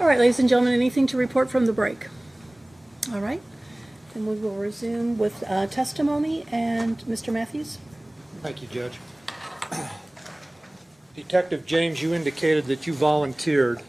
All right, ladies and gentlemen, anything to report from the break? All right, then we will resume with uh, testimony, and Mr. Matthews? Thank you, Judge. Detective James, you indicated that you volunteered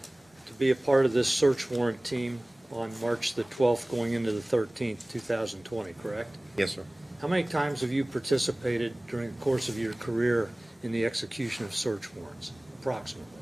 to be a part of this search warrant team on March the 12th, going into the 13th, 2020, correct? Yes, sir. How many times have you participated during the course of your career in the execution of search warrants, approximately?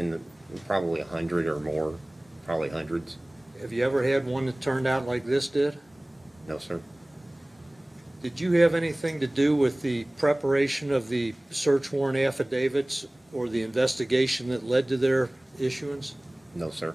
In the, probably a hundred or more, probably hundreds. Have you ever had one that turned out like this did? No, sir. Did you have anything to do with the preparation of the search warrant affidavits or the investigation that led to their issuance? No, sir.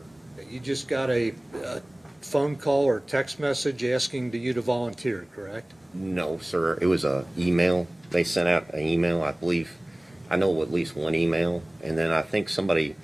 You just got a, a phone call or text message asking to you to volunteer, correct? No, sir. It was a email. They sent out an email, I believe. I know at least one email, and then I think somebody.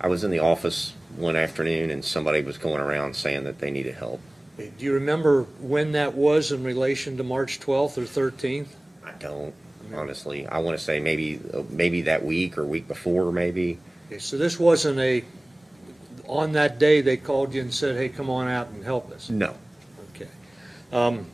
I was in the office one afternoon, and somebody was going around saying that they needed help. Do you remember when that was in relation to March 12th or 13th? I don't honestly. I want to say maybe maybe that week or week before, maybe. Okay, so this wasn't a, on that day, they called you and said, hey, come on out and help us? No. Okay. Um,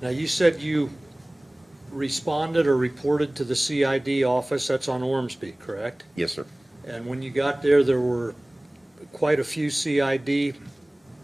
Now, you said you responded or reported to the CID office, that's on Ormsby, correct? Yes, sir. And when you got there, there were quite a few CID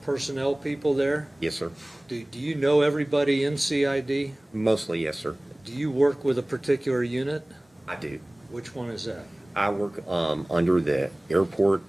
personnel people there? Yes, sir. Do, do you know everybody in CID? Mostly, yes, sir. Do you work with a particular unit? I do. Which one is that? I work um, under the airport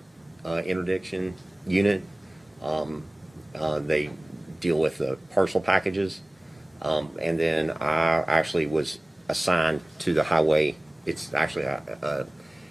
uh, interdiction unit. Um, uh, they deal with the parcel packages. Um, and then I actually was assigned to the highway. It's actually a, a,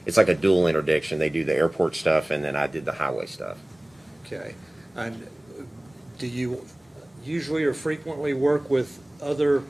it's like a dual interdiction. They do the airport stuff, and then I did the highway stuff. Okay. And do you usually or frequently work with other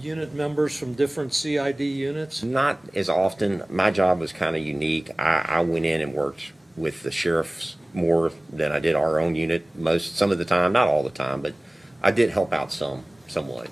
unit members from different CID units? Not as often. My job was kind of unique. I, I went in and worked with the sheriffs more than I did our own unit most some of the time, not all the time, but I did help out some somewhat.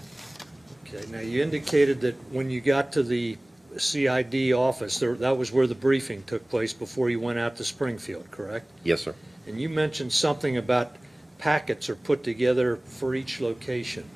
Okay, now you indicated that when you got to the CID office, there, that was where the briefing took place before you went out to Springfield, correct? Yes, sir. And you mentioned something about packets are put together for each location.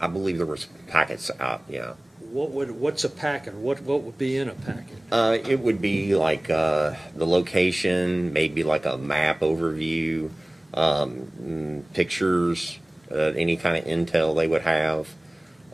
I believe there was packets out. Yeah. What would, what's a packet? What, what would be in a packet? Uh, it would be like uh, the location, maybe like a map overview, um, mm, pictures, uh, any kind of intel they would have,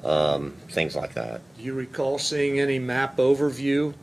um, things like that. Do you recall seeing any map overview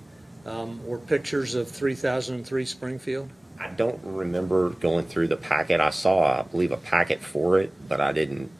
um, or pictures of 3003 Springfield? I don't remember going through the packet. I saw, I believe, a packet for it, but I didn't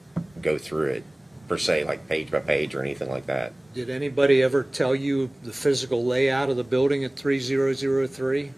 go through it per se, like page by page or anything like that. Did anybody ever tell you the physical layout of the building at 3003?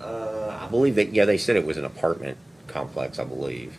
Uh, I believe that, yeah, they said it was an apartment complex, I believe.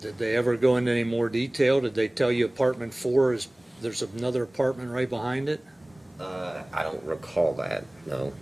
Did they ever go into any more detail? Did they tell you apartment four is, there's another apartment right behind it? Uh, I don't recall that, no.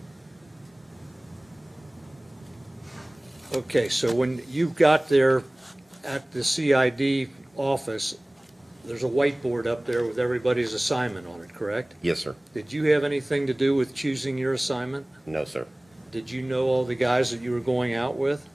Okay, so when you got there at the CID office, there's a whiteboard up there with everybody's assignment on it, correct? Yes, sir. Did you have anything to do with choosing your assignment? No, sir. Did you know all the guys that you were going out with?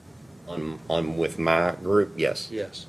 On, on with my group, yes. Yes.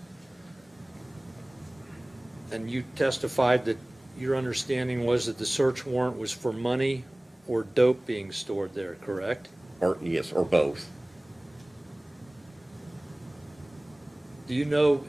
And you testified that your understanding was that the search warrant was for money or dope being stored there, correct? Or, yes, or both. Do you know,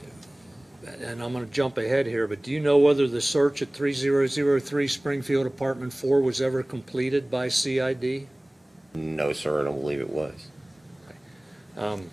and I'm going to jump ahead here, but do you know whether the search at 3003 Springfield Apartment 4 was ever completed by CID? No, sir, I don't believe it was. Um,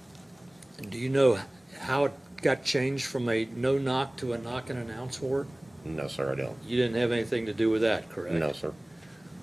Do you know how it got changed from a no-knock to a knock and announce warrant? No, sir, I don't. You didn't have anything to do with that, correct? No, sir.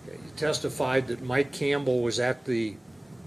Okay, You testified that Mike Campbell was at the,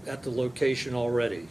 at the location already,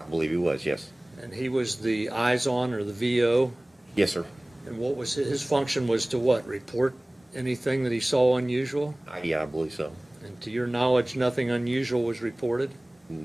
I believe he was, yes. and he was the eyes-on or the VO, Yes, sir. and what was, his his function was to what, report anything that he saw unusual? I, yeah, I believe so. And to your knowledge, nothing unusual was reported?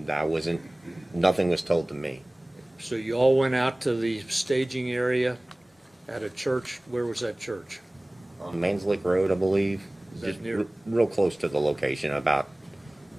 I wasn't, nothing was told to me. So you all went out to the staging area at a church, where was that church? On Manslick Road, I believe. Is that Just near- r- real close to the location, about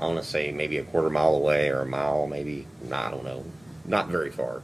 I want to say maybe a quarter mile away or a mile, maybe. No, I don't know. Not very far.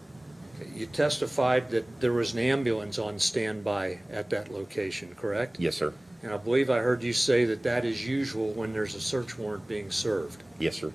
You testified that there was an ambulance on standby at that location, correct? Yes, sir. And I believe I heard you say that that is usual when there's a search warrant being served. Yes, sir.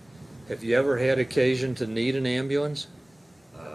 Have you ever had occasion to need an ambulance?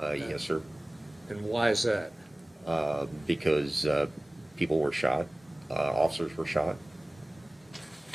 Uh, yes, sir. And why is that? Uh, because uh, people were shot, uh, officers were shot.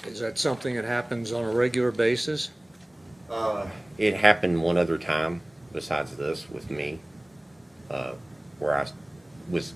Is that something that happens on a regular basis? Uh, it happened one other time besides this with me, uh, where I was,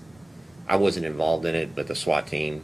I wasn't involved in it, but the SWAT team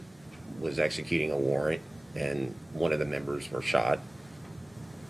was executing a warrant, and one of the members were shot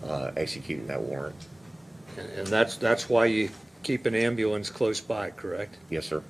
uh, executing that warrant. And and that's, that's why you keep an ambulance close by, correct? Yes, sir.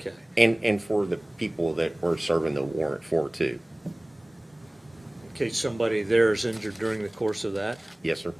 Okay. And and for the people that we're serving the warrant for too. In case somebody there is injured during the course of that? Yes, sir.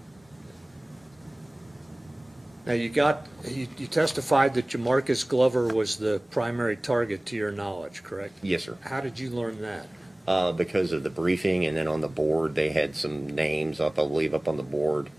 Now, you got, you you testified that Jamarcus Glover was the primary target to your knowledge, correct? Yes, sir. How did you learn that? Uh, because of the briefing, and then on the board they had some names up, I believe, up on the board,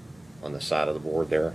on the side of the board there.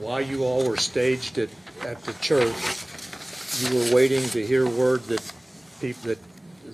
While you all were staged at, at the church, you were waiting to hear word that people, that,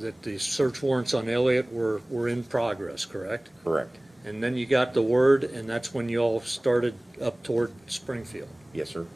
that the search warrants on Elliott were, were in progress, correct? Correct. And then you got the word, and that's when you all started up toward Springfield. Yes, sir.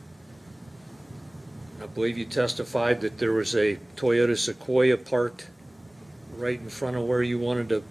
I believe you testified that there was a Toyota Sequoia parked right in front of where you wanted to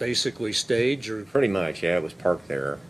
basically stage, or, Pretty much, yeah. It was parked there.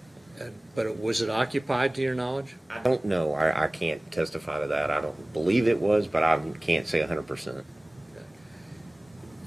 But it- was it occupied to your knowledge? I don't know. I, I can't testify to that. I don't believe it was, but I can't say hundred percent.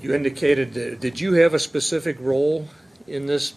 You indicated, that- did you have a specific role in this?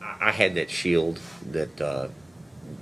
I, I had that shield that uh,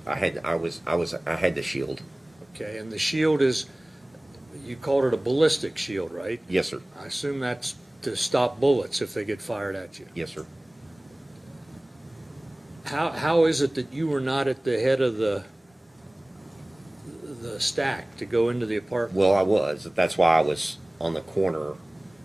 I had. I was. I was. I had the shield. Okay, and the shield is, you called it a ballistic shield, right? Yes, sir. I assume that's to stop bullets if they get fired at you. Yes, sir. How, how is it that you were not at the head of the, the stack to go into the apartment? Well, I was. That's why I was on the corner,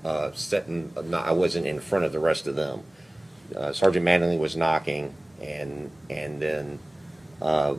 uh, sitting. Not, I wasn't in front of the rest of them. Uh, Sergeant Manley was knocking, and and then uh,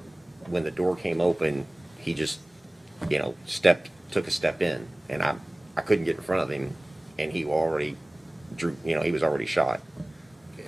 when the door came open, he just, you know, stepped, took a step in, and I I couldn't get in front of him, and he already drew. You know, he was already shot.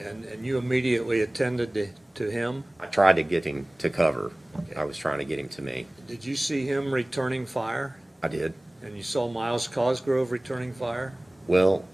And, and you immediately attended to, to him? I tried to get him to cover. I was trying to get him to me. Did you see him returning fire? I did. And you saw Myles Cosgrove returning fire? Well,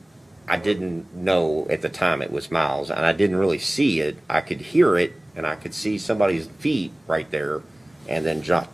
I didn't know at the time it was Myles, and I didn't really see it. I could hear it, and I could see somebody's feet right there, and then Jon,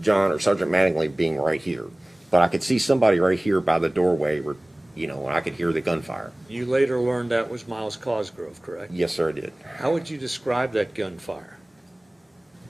Jon or Sergeant Mattingly being right here. But I could see somebody right here by the doorway, where, you know, I could hear the gunfire. You later learned that was Myles Cosgrove, correct? Yes, sir, I did. How would you describe that gunfire?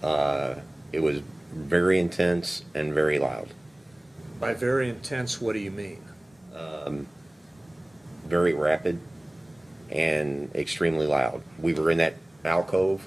Uh, it was very intense and very loud, By very intense, what do you mean? very rapid, and extremely loud. We were in that alcove,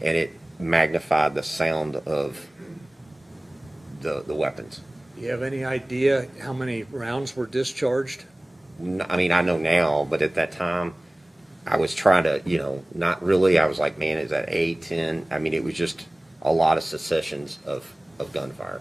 and it magnified the sound of the the weapons. Do you have any idea how many rounds were discharged? I mean, I know now, but at that time, I was trying to, you know, not really. I was like, man, is that eight, ten? I mean, it was just a lot of successions of, of gunfire.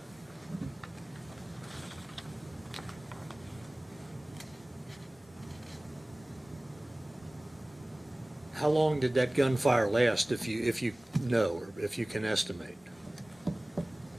How long did that gunfire last, if you, if you know, or if you can estimate?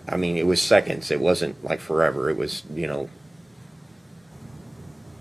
I mean, it was seconds. It wasn't like forever. It was, you know,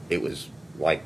it was like,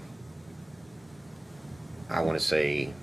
I want to say,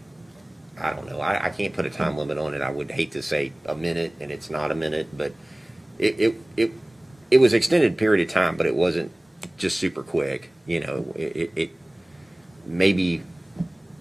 I don't know. I, I can't put a time limit on it. I would hate to say a minute, and it's not a minute, but it, it, it, it was extended period of time, but it wasn't just super quick. You know, it, it, maybe,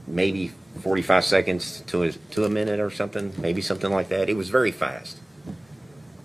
maybe 45 seconds to a, to a minute or something, maybe something like that. It was very fast.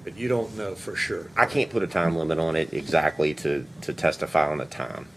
But you don't know for sure. I can't put a time limit on it exactly to, to testify on the time.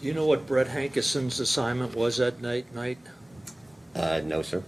Do you know what Brett Hankison's assignment was that night, night? Uh, no, sir.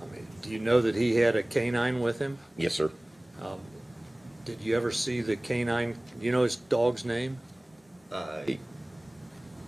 I mean, do you know that he had a canine with him? Yes, sir. Um, Did you ever see the canine, do you know his dog's name? Uh,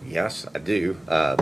yes, I do. Uh,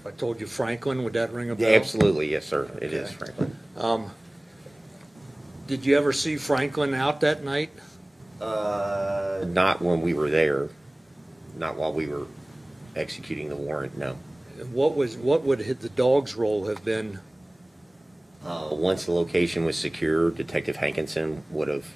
If I told you Franklin, would that ring a bell? yeah, absolutely, yes, sir. It is, Okay. Franklin. Um, did you ever see Franklin out that night? Uh, not when we were there. Not while we were executing the warrant. No. What was, what would hit the dog's role have been? Uh, once the location was secure, Detective Hankinson would have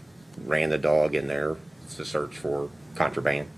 ran the dog in there to search for contraband.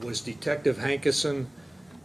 Was Detective Hankison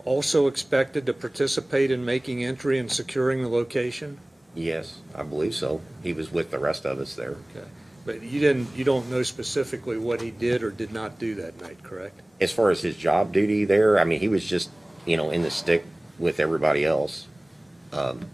also expected to participate in making entry and securing the location? Yes, I believe so. He was with the rest of us there. Okay. But you didn't, you don't know specifically what he did or did not do that night, correct? As far as his job duty there, I mean, he was just, you know, in the stick with everybody else. Um,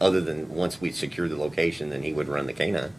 other than once we secured the location, then he would run the canine.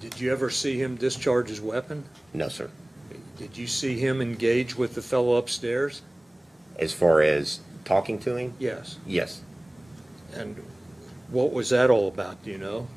Did you ever see him discharge his weapon? No, sir. Did you see him engage with the fellow upstairs? As far as talking to him, Yes. yes. And what was that all about, do you know?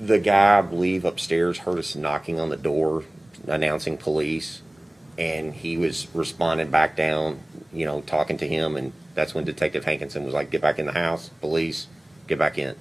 The guy, I believe, upstairs heard us knocking on the door, announcing police, and he was responding back down, you know, talking to him, and that's when Detective Hankinson was like, "Get back in the house, police, get back in."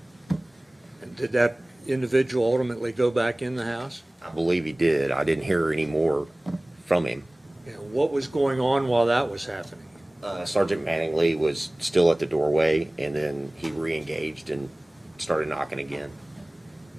And did that individual ultimately go back in the house? I believe he did. I didn't hear any more from him. And what was going on while that was happening? Uh, Sergeant Mattingly was still at the doorway, and then he re-engaged and started knocking again.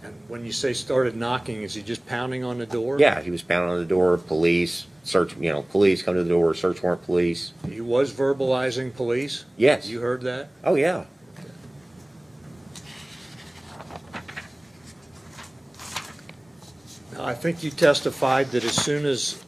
And when you say started knocking, is he just pounding on the door? Yeah, he was pounding on the door. Police search, you know, police come to the door. Search warrant, police. He was verbalizing police? Yes. You heard that? Oh yeah. Now, I think you testified that as soon as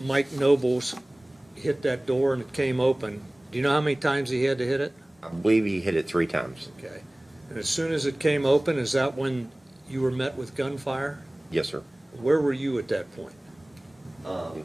Mike Nobles hit that door and it came open, do you know how many times he had to hit it? I believe he hit it three times. Okay. And as soon as it came open, is that when you were met with gunfire? Yes, sir. Where were you at that point? Um,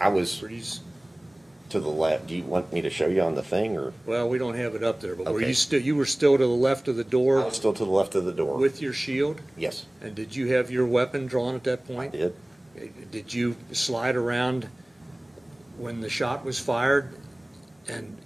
I was Were you, s- to the left. Do you want me to show you on the thing, or well, we don't have it up there, but were Okay. you still, you were still to the left of the I door was still to the left of the door? with your shield? yes, And did you have your weapon drawn at that I point? did. Did you slide around when the shot was fired and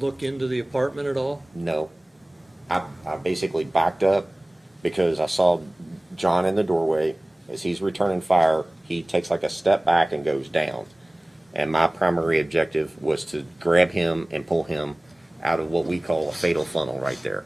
look into the apartment at all? No, I I basically backed up because I saw Jon in the doorway as he's returning fire. He takes like a step back and goes down, and my primary objective was to grab him and pull him out of what we call a fatal funnel right there.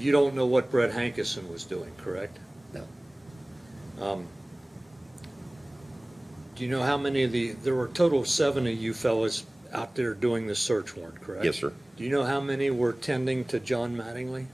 You don't know what Brett Hankison was doing, correct? No. Um, Do you know how many of the, there were a total of seven of you fellas out there doing the search warrant, correct? Yes, sir. Do you know how many were tending to Jon Mattingly?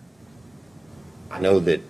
I know that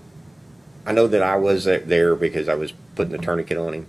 I know that I was there because I was putting the tourniquet on him.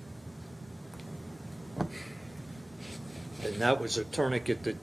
And that was a tourniquet that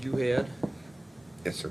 you had? Yes, sir.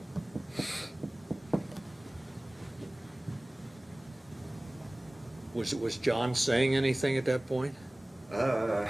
Was, was Jon saying anything at that point? Uh,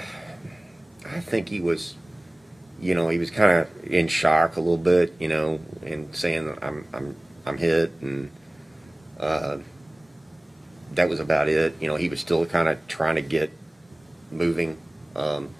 I think he was, you know, he was kind of in shock a little bit, you know, and saying I'm I'm I'm hit, and uh, that was about it. You know, he was still kind of trying to get moving. Um,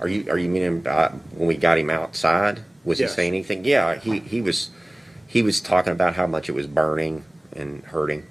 are you are you meaning about when we got him outside? Was Yes. he saying anything? Yeah, he he was he was talking about how much it was burning and hurting.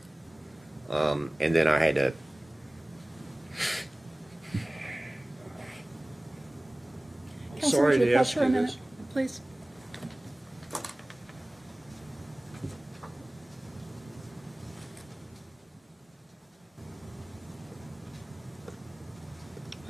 Um, and then I had to Sorry to ask for a you minute, this. Please.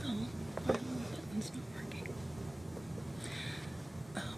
Well, my little button's not working. Um,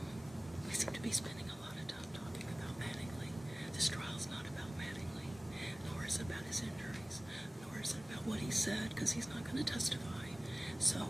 we seem to be spending a lot of time talking about Mattingly. This trial's not about Mattingly, nor is it about his injuries, nor is it about what he said, because he's not going to testify. So,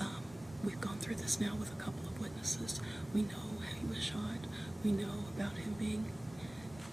um, we've gone through this now with a couple of witnesses. We know how he was shot. We know about him being,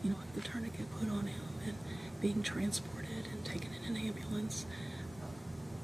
you know, the tourniquet put on him and being transported and taken in an ambulance.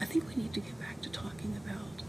I think we need to get back to talking about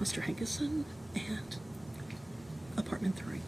Mr. Hankison and apartment three.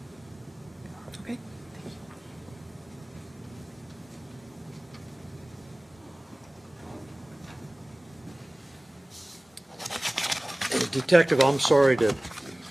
Okay? Detective, I'm sorry to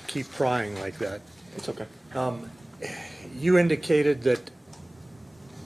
keep prying like that. It's okay. Um, you indicated that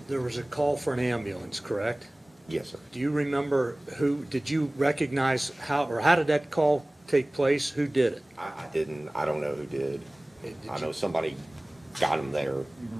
there was a call for an ambulance, correct? Yes, sir. Do you remember who, did you recognize how, or how did that call take place? Who did it? I, I didn't, I don't know who did. Did I you- know somebody got him there.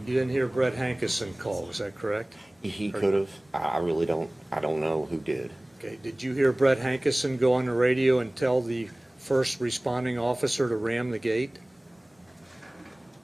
You didn't hear Brett Hankison call, is that correct? He could have. I, I really don't, I don't know who did. Okay, did you hear Brett Hankison go on the radio and tell the first responding officer to ram the gate?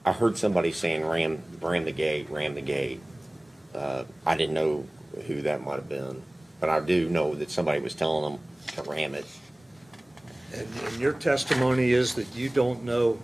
I heard somebody saying ram, ram the gate, ram the gate. Uh, I didn't know who that might have been, but I do know that somebody was telling them to ram it. And, and your testimony is that you don't know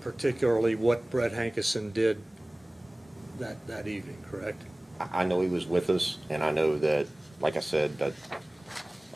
particularly what Brett Hankison did that, that evening, correct? I, I know he was with us, and I know that, like I said, that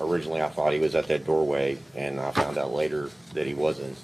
originally I thought he was at that doorway, and I found out later that he wasn't.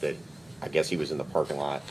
That I guess he was in the parking lot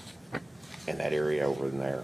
in that area over in there.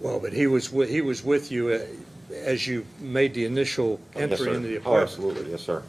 Well, but he was, wi- he was with you uh, as you made the initial Oh, yes, entry sir. into the Oh, apartment. absolutely, yes, sir.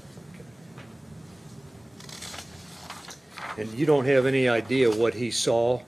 And you don't have any idea what he saw?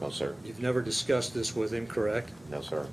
No, sir. You've never discussed this with him, correct? No, sir.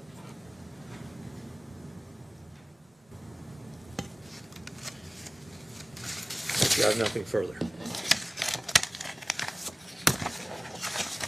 You have nothing further.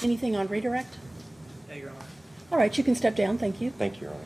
Anything on redirect? No, Your Honor. All right, you can step down, thank you. Thank you, Your Honor.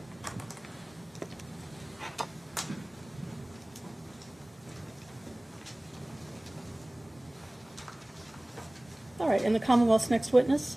All right, and the Commonwealth's next witness?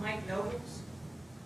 Mike Nobles,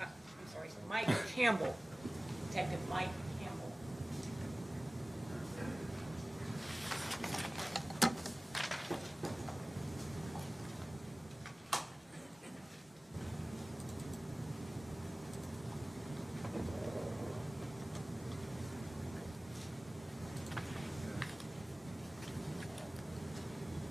uh, I'm sorry, Mike Campbell, Detective Mike Campbell.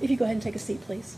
If you go ahead and take a seat, please.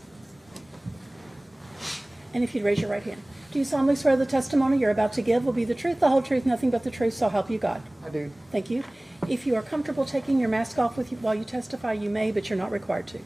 And if you'd raise your right hand. Do you solemnly swear the testimony you're about to give will be the truth, the whole truth, nothing but the truth, so help you God? I do. Thank you. If you are comfortable taking your mask off with you while you testify, you may, but you're not required to.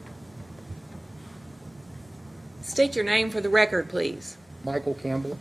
State your name for the record, please. Michael Campbell,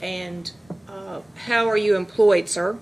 And uh, how are you employed, sir?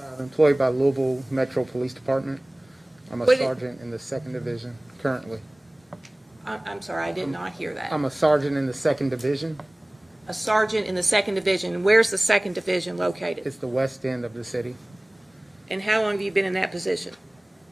uh, employed by Louisville Metro Police Department. I'm a What did- sergeant in the second division currently. I- I'm sorry, I did not hear that. I'm a sergeant in the second division. A sergeant in the second division. Where's the second division located? It's the west end of the city And how long have you been in that position?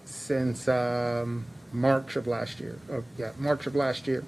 since um, March of last year. Oh, yeah, March of last year.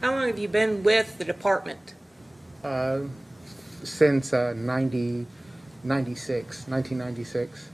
How long have you been with the department? Uh, since uh, 90, 96, 1996.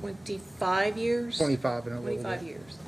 25 years? 25 and a little 25 years.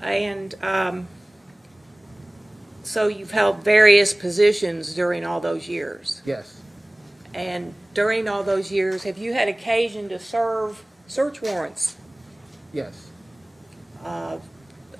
And um, so you've held various positions during all those years. Yes, And during all those years, have you had occasion to serve search warrants? yes. Uh,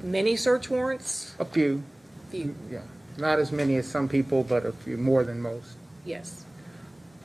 Many search warrants? A few, Few, yeah. Not as many as some people, but a few more than most. yes.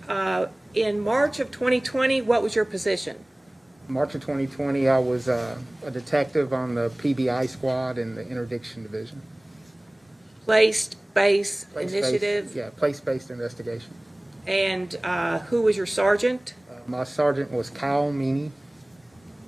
Uh, In March of 2020, what was your position? March of 2020, I was uh, a detective on the PBI squad in the interdiction division. Place-based Place-based- initiative? Yeah, place-based investigation. And uh, who was your sergeant? Uh, My sergeant was Kyle Meany.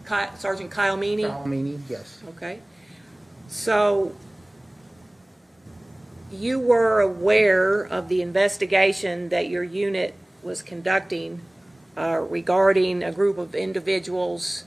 Ky- Sergeant Kyle Meany? Kyle Meany, yes. Okay. So you were aware of the investigation that your unit was conducting uh, regarding a group of individuals,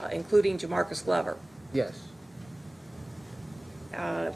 uh, including Jamarcus Glover. Yes. Uh,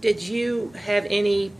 Did you have any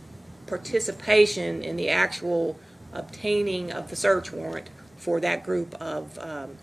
participation in the actual obtaining of the search warrant for that group of um,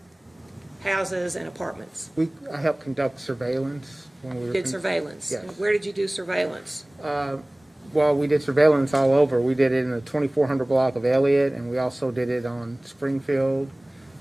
houses and apartments? We, I helped conduct surveillance when we were. Did surveillance? Yes. Where did you do surveillance? Uh, Well, we did surveillance all over. We did it in the 2400 block of Elliott, and we also did it on Springfield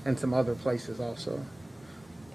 and some other places also.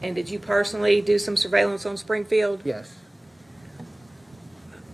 And did you personally do some surveillance on Springfield? Yes,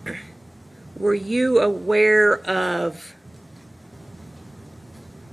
Were you aware of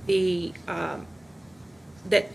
the, um, that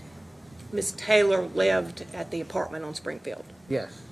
Ms. Taylor lived at the apartment on Springfield? yes,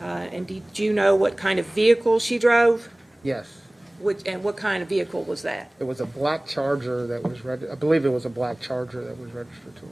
Uh, And did you know what kind of vehicle she drove? Yes. Which, and what kind of vehicle was that? It was a black Charger that was reg- I believe it was a black Charger that was registered to.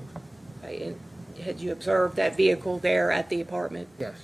Okay, and Had you observed that vehicle there at the apartment? Yes.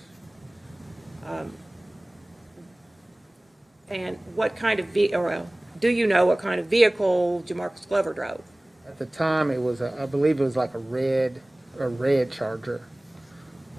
And what kind of ve, or, uh, do you know what kind of vehicle Jamarcus Glover drove? At the time, it was, a, I believe it was like a red, a red Charger.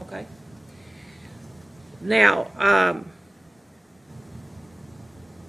Okay. Now, um,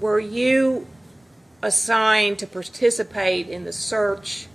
were you assigned to participate in the search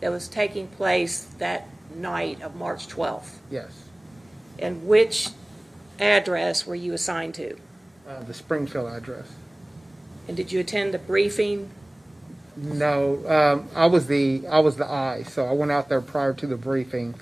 that was taking place that night of March 12th? Yes. And which address were you assigned to? Uh, the Springfield address. And did you attend the briefing? No, um, I was the, I was the eye, so I went out there prior to the briefing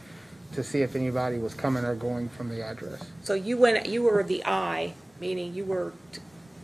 to see if anybody was coming or going from the address, So you went, you were the eye, meaning you were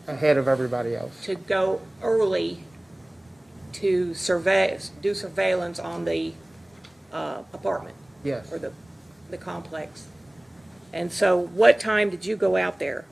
ahead of everybody else. to go early to survey, do surveillance on the uh, apartment Yes. or the, the complex. And so what time did you go out there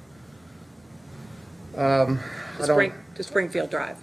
Um, to I don't, Spring, to Springfield Drive?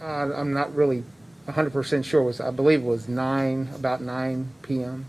uh, I'm not really hundred percent sure. It was, I believe it was nine, about nine PM.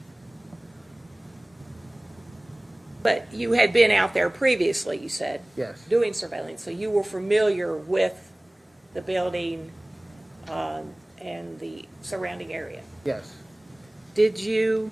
But you had been out there previously, you said, Yes. doing surveillance, so you were familiar with the building um, and the surrounding area. Yes. Did you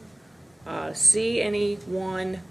uh, see anyone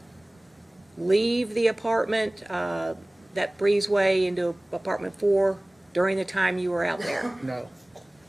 leave the apartment, uh, that breezeway into apartment four during the time you were out there? No.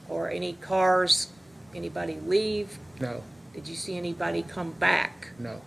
Or any cars, anybody leave? No. Did you see anybody come back No.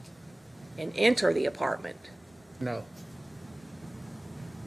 And enter the apartment? No.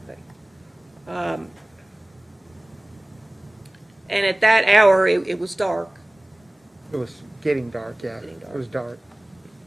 Okay. And at that hour, it, it was dark. It was getting dark. Yeah. Getting dark. It was dark.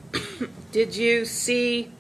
Did you see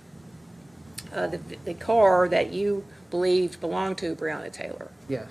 uh, the, the car that you believed belonged to Breonna Taylor? Yes.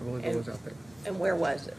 I believe it And- was out there. And where was it?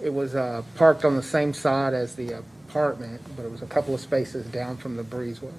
It was uh, parked on the same side as the apartment, but it was a couple of spaces down from the breezeway.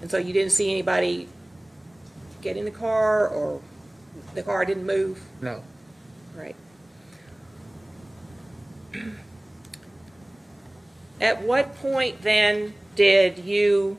And so you didn't see anybody get in the car, or the car didn't move? No. Right. At what point then did you,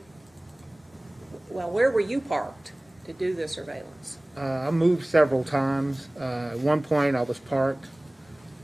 well, where were you parked to do the surveillance? Uh, I moved several times. Uh, at one point, I was parked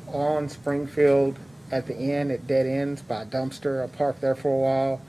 on Springfield at the end at dead ends by a dumpster. I parked there for a while.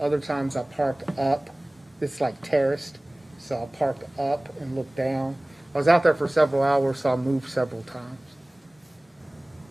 Other times, I parked up. It's like terraced, so I parked up and looked down. I was out there for several hours, so I moved several times.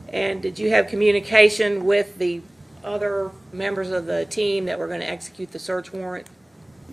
And did you have communication with the other members of the team that were going to execute the search warrant?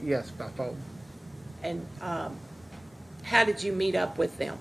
Yes, by phone. And um, how did you meet up with them?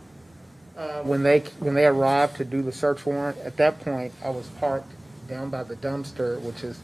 Uh, when they when they arrived to do the search warrant, at that point I was parked down by the dumpster, which is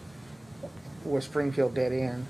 where Springfield dead ends,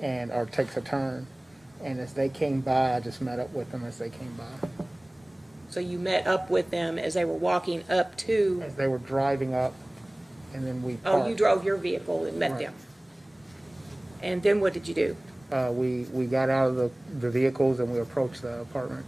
and or takes a turn. And as they came by, I just met up with them as they came by. So you met up with them as they were walking up to, As they were driving up, and then we oh, parked. you drove your vehicle and met Right. them? And then what did you do? Uh, we we got out of the the vehicles and we approached the apartment.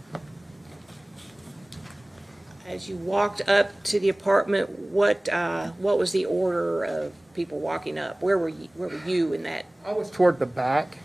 As you walked up to the apartment, what, uh, what was the order of people walking up? Where were you, where were you in that? I was toward the back.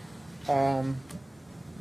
Um,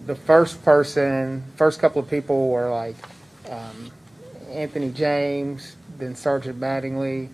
the first person, first couple of people were like um, Anthony James, then Sergeant Mattingly.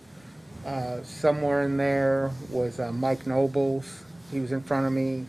Uh, somewhere in there was uh, Mike Nobles. He was in front of me.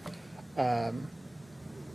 Um,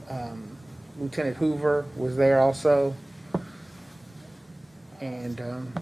um, Lieutenant Hoover was there also. And um,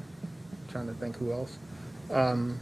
trying to think who else. Um,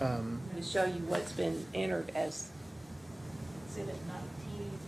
um, To show you what's been entered as Exhibit 19.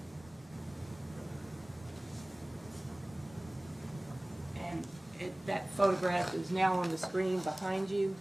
it- that photograph is now on the screen behind you.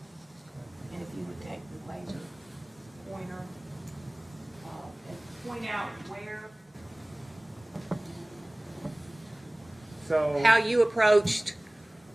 And if you would take the laser pointer uh, and point out where, So, how you approached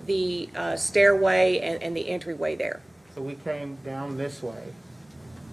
the uh, stairway and, and the entryway there. so we came down this way,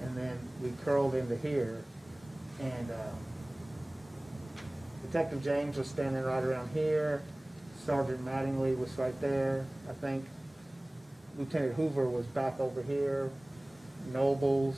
and then we curled into here, and, um, Detective James was standing right around here, Sergeant Mattingly was right there, I think. Lieutenant Hoover was back over here, Nobles,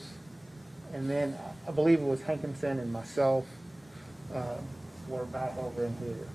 and then I believe it was Hankinson and myself, uh, were back over in here,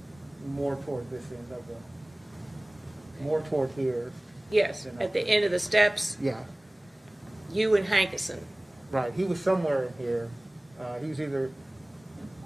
more toward this end of the, more toward here. Yes, at the end of the steps, Yeah, you and Hankison. right, he was somewhere in here, uh, he was either,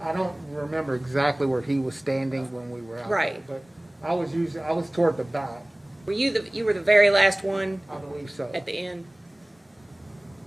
I don't remember exactly where he was standing when we were out there. Right. But I was usually, I was toward the back, Were you the, you were the very last one I believe so, at the end?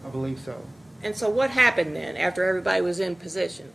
I believe so. And so what happened then, after everybody was in position?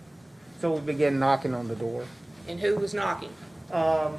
So we began knocking on the door. And who was knocking? Um,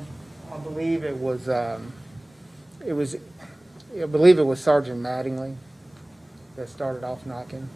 I believe it was, um, it was, I believe it was Sergeant Mattingly that started off knocking.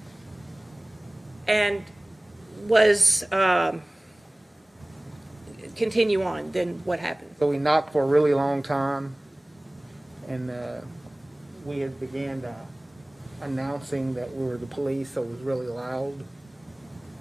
And was, um, continue on, then what happened? So we knocked for a really long time, and uh, we had began uh, announcing that we were the police, so it was really loud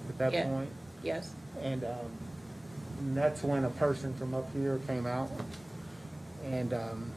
at that Yeah. point. Yes? And, um, and that's when a person from up here came out, and um,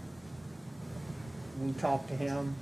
we talked to him.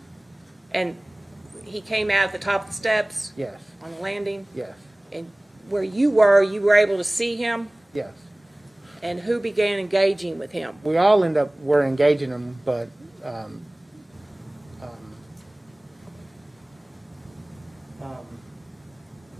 And he came out at the top of the steps Yes, on the landing, yes, and where you were, you were able to see him? yes. And who began engaging with him? We all end up were engaging him, but um, um, um,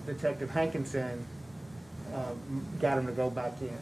Detective Hankinson um, got him to go back in.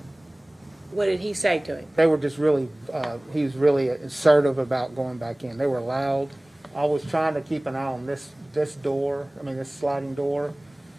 What did he say to him? They were just really, uh, he was really assertive about going back in. They were loud. I was trying to keep an eye on this this door, I mean this sliding door,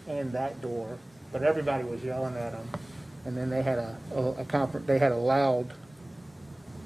and that door, but everybody was yelling at him. And then they had a a, a confer- they had a loud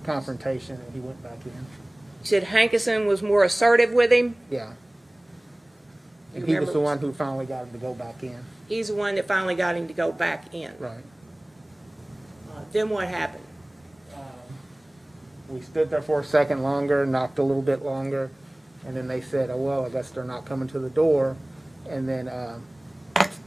confrontation, and he went back in. You said Hankison was more assertive with him? Yeah. You And he was remember- the one who finally got him to go back in. He's the one that finally got him to go back in. Right. Uh, Then what happened? We stood there for a second longer, knocked a little bit longer, and then they said, oh, well, I guess they're not coming to the door. And then um,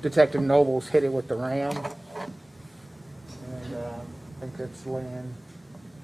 Detective Nobles hit it with the ram. And um, I think that's Lynn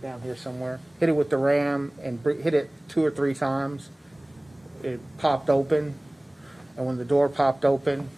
down here somewhere. Hit it with the ram and br- hit it two or three times. It popped open. And when the door popped open,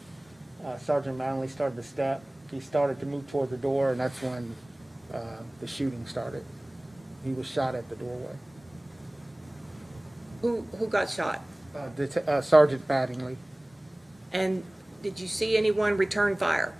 uh, Sergeant Manley started to step. He started to move toward the door, and that's when uh, the shooting started. He was shot at the doorway. Who, who got shot? Uh, uh, Sergeant Mattingly. And did you see anyone return fire?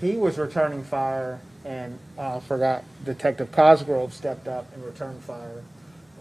He was returning fire, and I forgot Detective Cosgrove stepped up and returned fire.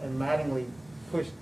And Mattingly pushed,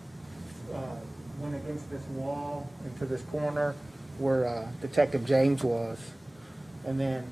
uh, went against this wall into this corner where uh, Detective James was. And then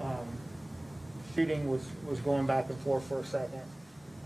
um, shooting was, was going back and forth for a second.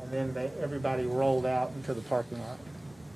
And then they, everybody rolled out into the parking lot.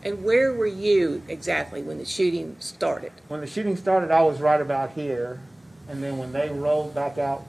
And where were you exactly when the shooting started? When the shooting started, I was right about here, and then when they rolled back out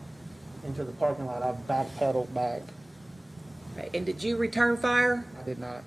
into the parking lot, I backpedaled back. Okay, And did you return fire? I did not.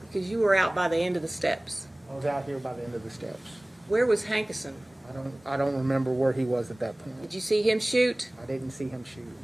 Because you were out by the end of the steps. I was out here by the end of the steps. Where was Hankison? I don't. I don't remember where he was at that point. Did you see him shoot? I didn't see him shoot.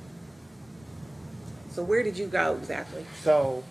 So where did you go exactly? So,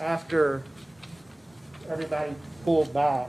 after everybody pulled back,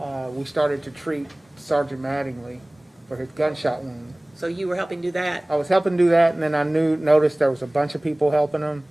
uh, we started to treat Sergeant Mattingly for his gunshot wound. So you were helping do that? I was helping do that, and then I knew noticed there was a bunch of people helping him.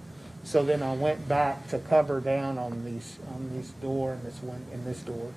So then I went back to cover down on these on this door and this one and this door.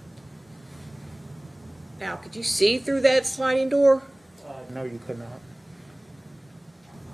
Now, could you see through that sliding door? Uh, no, you could not.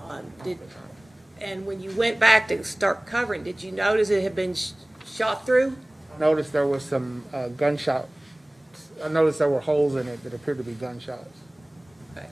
Um, did, and when you went back to start covering, did you notice it had been sh- shot through? noticed there was some uh, gunshot. I noticed there were holes in it that appeared to be gunshots. Okay.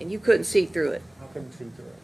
And you couldn't see through it? I couldn't see through it.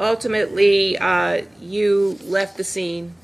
Ultimately, uh, you left the scene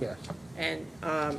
Yes. and um,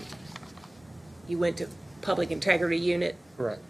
you went to Public Integrity Unit correct,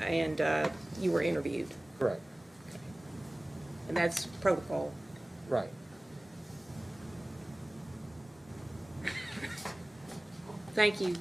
and uh, you were interviewed. correct, And that's protocol. right. Thank you.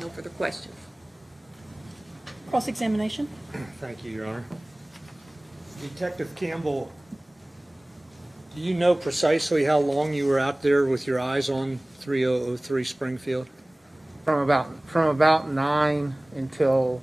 No further questions. Cross-examination? Thank you, Your Honor. Detective Campbell, do you know precisely how long you were out there with your eyes on 3003 Springfield? From about, from about nine until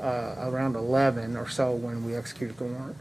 uh, around 11 or so when we executed the warrant.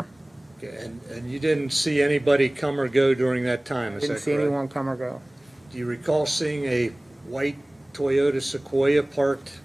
Okay, And, and you didn't see anybody come or go during that time, is Didn't correct? see anyone come or go. Do you recall seeing a white Toyota Sequoia parked?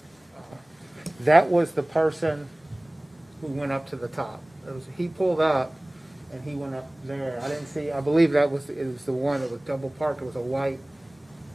That was the person who went up to the top. It was, he pulled up and he went up there. I didn't see, I believe that was, it was the one that was double parked. It was a white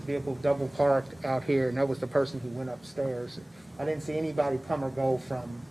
vehicle double parked out here and that was the person who went upstairs. I didn't see anybody come or go from,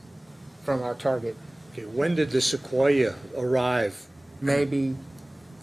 from our target. Okay, when did the Sequoia arrive? Maybe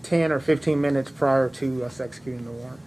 ten or fifteen minutes prior to us executing the warrant.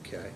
Okay.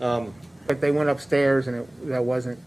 Um, But they went upstairs and it, that wasn't,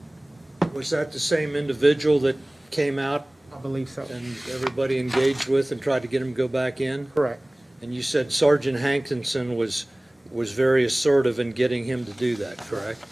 Was that the same individual that came out I believe so. and everybody engaged with and tried to get him to go back in? Correct. And you said Sergeant Hankison was, was very assertive in getting him to do that, correct?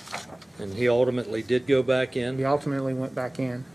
And he ultimately did go back in? He ultimately went back in.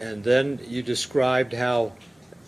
And then you described how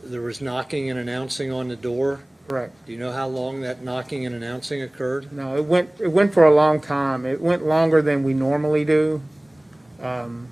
there was knocking and announcing on the door? Correct. Do you know how long that knocking and announcing occurred? No, it went, it went for a long time. It went longer than we normally do. Um,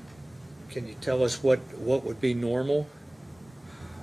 Can you tell us what, what would be normal?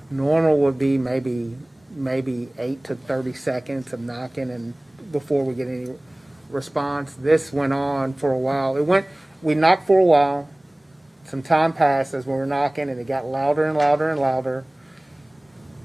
normal would be maybe, maybe eight to thirty seconds of knocking and before we get any response. This went on for a while. It went, we knocked for a while. Some time passed as we were knocking and it got louder and louder and louder.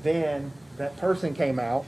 Then that person came out.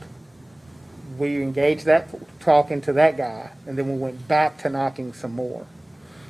We engaged that, talking to that guy, and then we went back to knocking some more.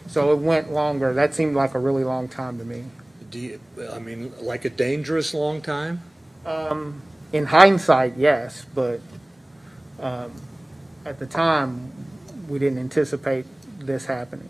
So it went longer. That seemed like a really long time to me. Do you, I mean, like a dangerous long time? Um, in hindsight, yes, but um, at the time, we didn't anticipate this happening.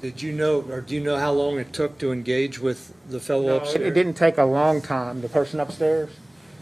Did you know, or do you know how long it took to engage with the fellow it, upstairs? it didn't take a long time. The person upstairs,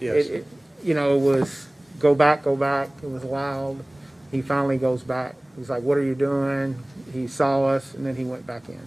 Yes. it, it, you know, it was go back, go back. It was loud. He finally goes back. He's like, "What are you doing?" He saw us, and then he went back in.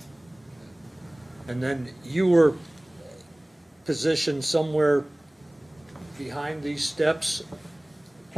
And then you were positioned somewhere behind these steps?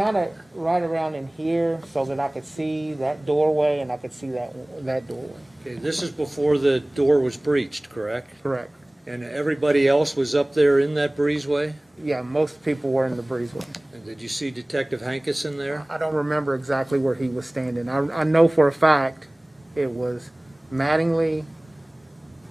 Kind of right around in here, so that I could see that doorway, and I could see that that doorway. Okay, this is before the door was breached, correct? Correct. And everybody else was up there in that breezeway? Yeah, most people were in the breezeway. And did you see Detective Hankison there? I don't remember exactly where he was standing. I, I know for a fact it was Mattingly,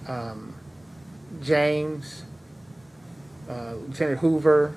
um, James, uh, Lieutenant Hoover,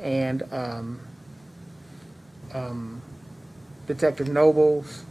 and um, um, Detective Nobles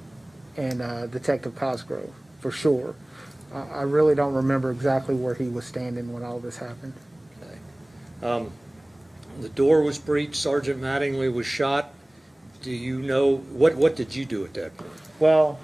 and uh, Detective Cosgrove, for sure. I, I really don't remember exactly where he was standing when all this happened. Um, The door was breached, Sergeant Mattingly was shot. Do you know, what, what did you do at that point? Well,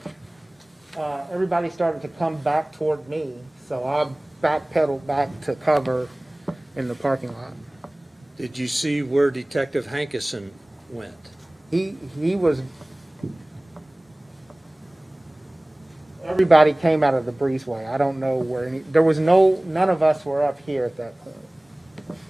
uh, everybody started to come back toward me, so I backpedaled back to cover in the parking lot. Did you see where Detective Hankison went? He, he was, everybody came out of the breezeway. I don't know where any, there was no, none of us were up here at that point.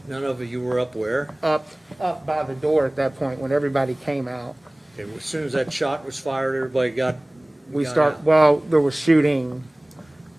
None of you were up where? Up, up by the door at that point when everybody came out. Okay, as soon as that shot was fired, everybody got, We got start, out. well, there was shooting,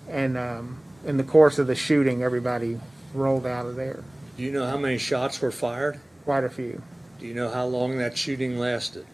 and, um, in the course of the shooting, everybody rolled out of there. Do you know how many shots were fired? Quite a few. Do you know how long that shooting lasted?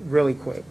really quick.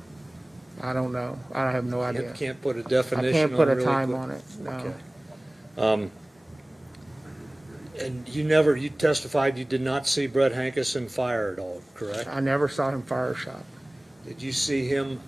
I don't know. I have no You idea. can't put a I definition on can't put a really time quick. on it. No. Okay. Um, And you never, you testified you did not see Brett Hankison fire at all, correct? I never saw him fire a shot. Did you see him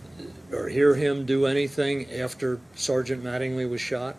or hear him do anything after Sergeant Mattingly was shot?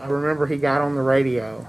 I remember he got on the radio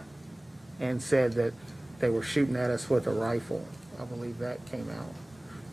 and said that they were shooting at us with a rifle. I believe that came out.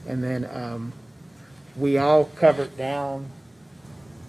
And then, um, we all covered down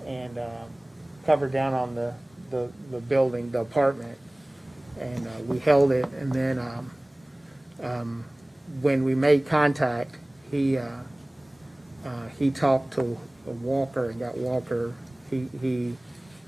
and, uh, covered down on the, the, the building, the apartment. And, uh, we held it and then, um, um, when we made contact, he, uh, uh, he talked to Walker and got Walker, he, he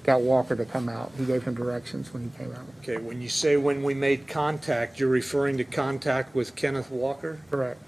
got Walker to come out. He gave him directions when he came out. Okay, when you say when we made contact, you're referring to contact with Kenneth Walker? Correct.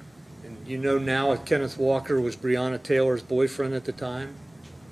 And you know now if Kenneth Walker was Breonna Taylor's boyfriend at the time?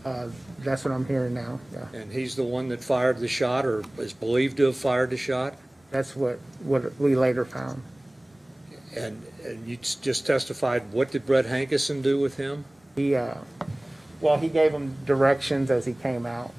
Uh, that's what I'm hearing now, yeah. And he's the one that fired the shot or is believed to have fired the shot? That's what, what we later found. And, and you just testified, what did Brett Hankison do with him? He, uh, well, he gave him directions as he came out.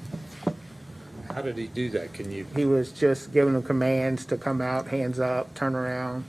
How did he do that? Can you, He was just giving them commands to come out, hands up, turn around,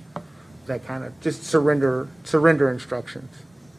that kind of, just surrender, surrender instructions.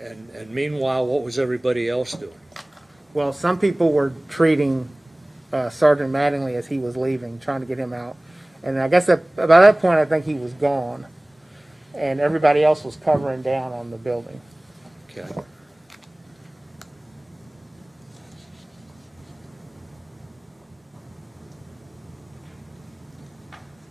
and, and meanwhile, what was everybody else doing? Well, some people were treating uh, Sergeant Mattingly as he was leaving, trying to get him out. And I guess that, by that point, I think he was gone. And everybody else was covering down on the building. Okay.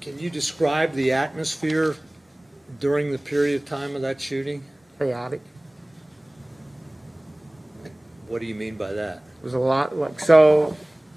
Can you describe the atmosphere during the period of time of that shooting? Chaotic. What do you mean by that? It was a lot, like, so,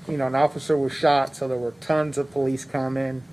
you know, an officer was shot, so there were tons of police coming.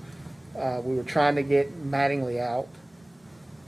Uh, we were trying to get Mattingly out.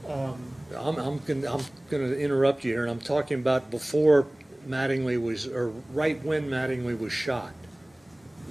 Um, I'm, I'm gonna, I'm gonna interrupt you here, and I'm talking about before Mattingly was, or right when Mattingly was shot,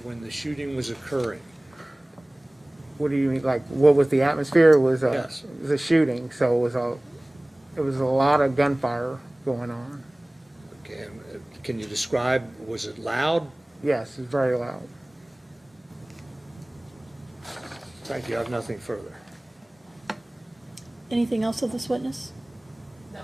when the shooting was occurring. What do you mean, like, what was the atmosphere? It was a, Yes. it was a shooting, so it was a, it was a lot of gunfire going on. Okay, and, uh, can you describe, was it loud? Yes, it's very loud. Thank you, I have nothing further. Anything else of this witness? No.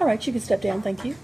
All right, you can step down, thank you.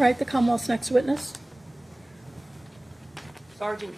All right, the Commonwealth's next witness. Sergeant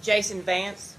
Jason Vance.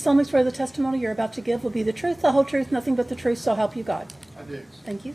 You solemnly swear the testimony you're about to give will be the truth, the whole truth, nothing but the truth, so help you God? I do. Thank you.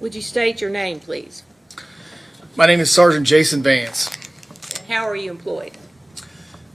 Would you state your name, please? My name is Sergeant Jason Vance. How are you employed?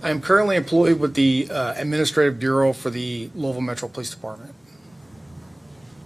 I am currently employed with the uh, Administrative Bureau for the Louisville Metro Police Department.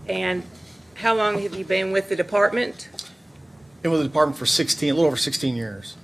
And how long have you been with the department? Been with the department for 16, a little over 16 years.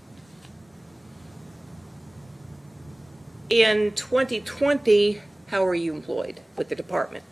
In 2020, how were you employed with the department?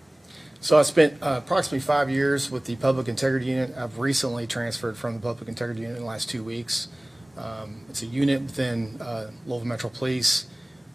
So I spent uh, approximately five years with the Public Integrity Unit. I've recently transferred from the Public Integrity Unit in the last two weeks. Um, It's a unit within uh, Louisville Metro Police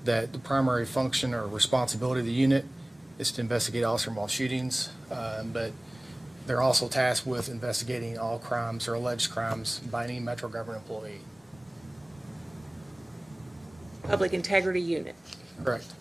that the primary function or responsibility of the unit is to investigate officer-involved shootings, uh, but they're also tasked with investigating all crimes or alleged crimes by any Metro government employee. Public Integrity Unit. Correct.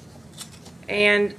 And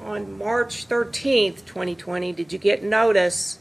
on March 13th, 2020, did you get notice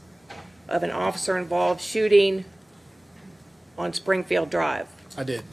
of an officer-involved shooting on Springfield Drive? I did.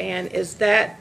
And is that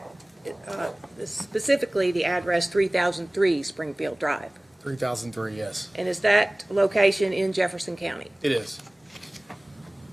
uh, specifically the address 3003 Springfield Drive? 3003, yes. And is that location in Jefferson County? It is.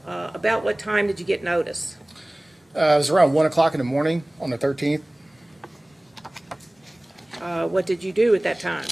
Uh, About what time did you get notice? Uh, it was around one o'clock in the morning on the thirteenth. Uh, What did you do at that time?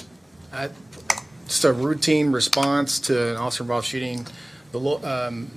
Just a routine response to an officer-involved shooting. The lo- um,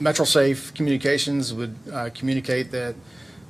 MetroSafe Communications would uh, communicate that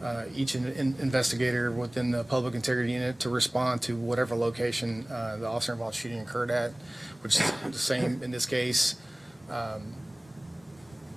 uh, each in- in- investigator within the Public Integrity Unit to respond to whatever location uh, the officer-involved shooting occurred at, which is the same in this case. Um,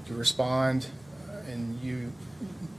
You respond, uh, and you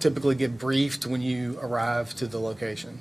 typically get briefed when you arrive to the location.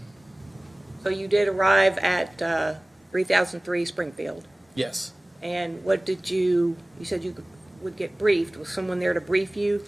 So you did arrive at uh, 3003 Springfield, Yes. and what did you, you said you would get briefed, was someone there to brief you?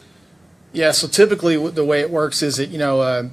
Yeah, so typically the way it works is that, you know, uh,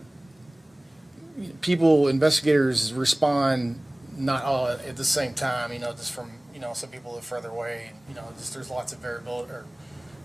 people, investigators respond not all at the same time, you know, just from, you know, some people live further away, you know, just there's lots of variable or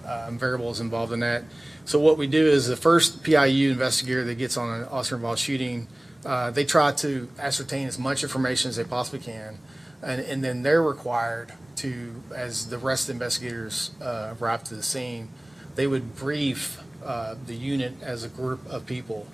um, variables involved in that. So what we do is the first PIU investigator that gets on an officer involved shooting, uh, they try to ascertain as much information as they possibly can. And, and then they're required to, as the rest of the investigators uh, arrive to the scene, they would brief uh, the unit as a group of people.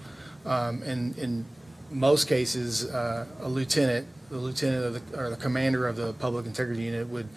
Um, and in most cases, uh, a lieutenant, the lieutenant of the, or the commander of the public integrity unit would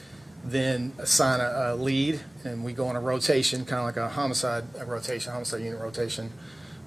then assign a, a lead, and we go on a rotation, kind of like a homicide a rotation, homicide unit rotation.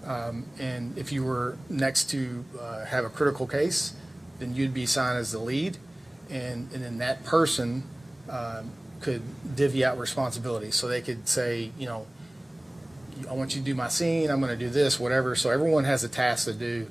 Um, and if you were next to uh, have a critical case, then you'd be assigned as the lead, and and then that person um, could divvy out responsibility. So they could say, you know, I want you to do my scene, I'm going to do this, whatever. So everyone has a task to do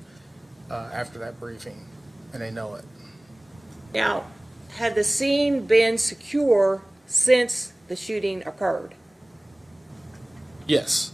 uh, after that briefing, and they know it. Now, had the scene been secure since the shooting occurred? Yes.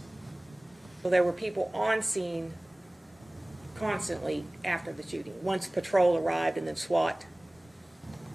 So there were people on scene constantly after the shooting, once patrol arrived and then SWAT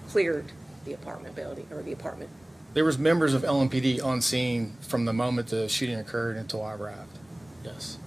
cleared the apartment building, or the apartment. There was members of LMPD on scene from the moment the shooting occurred until I arrived. Yes.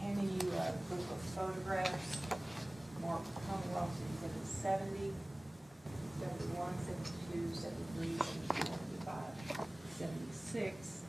Handing you a book of photographs, marked Commonwealth Exhibit 70, 71, 72, 73, 74, 75, 76.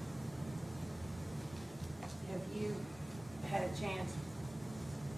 Have you had a chance,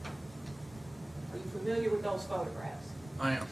are you familiar with those photographs? I am.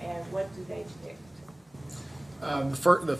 And what do they depict? Um, the, fir- the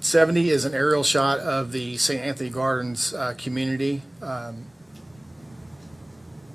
70 is an aerial shot of the St. Anthony Gardens uh, community, um,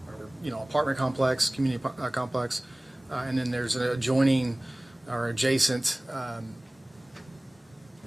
or, you know, apartment complex, community po- uh, complex. Uh, and then there's an adjoining or adjacent um,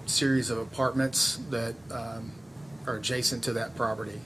series of apartments that um, are adjacent to that property.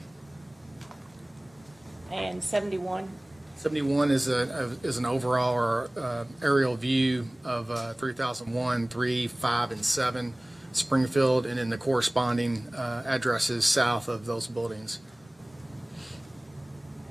And 71? 71 is a, is an overall or uh, aerial view of uh, 3001, 3, 5, and 7 Springfield, and then the corresponding uh, addresses south of those buildings.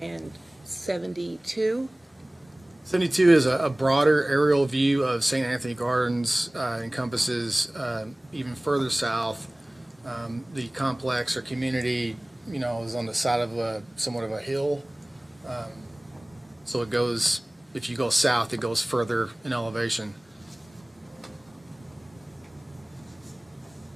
And 72? 72 is a a broader aerial view of St. Anthony Gardens, uh, encompasses um, even further south. Um, The complex or community, you know, is on the side of a, somewhat of a hill. Um, So it goes, if you go south, it goes further in elevation.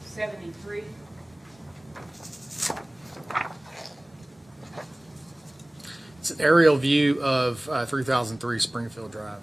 73? It's an aerial view of uh, 3003 Springfield Drive.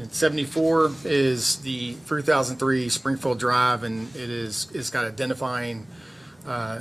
And 74 is the 3003 Springfield Drive, and it is, it's got identifying, uh,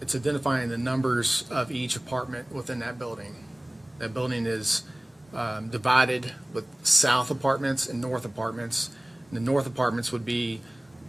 it's identifying the numbers of each apartment within that building. That building is um, divided with south apartments and north apartments. And the north apartments would be,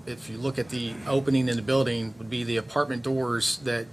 if you look at the opening in the building, would be the apartment doors that,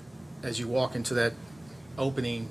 as you walk into that opening,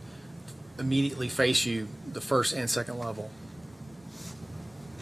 immediately face you, the first and second level.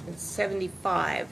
And 75?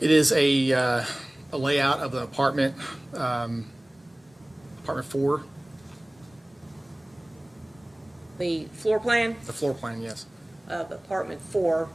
It is a, uh, a layout of the apartment, um, apartment four. the floor plan The floor plan, yes. of apartment four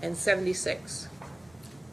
and seventy-six.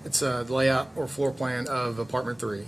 It's a layout or floor plan of apartment three.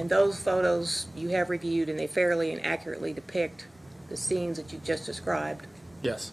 And those photos you have reviewed, and they fairly and accurately depict the scenes that you just described. Yes.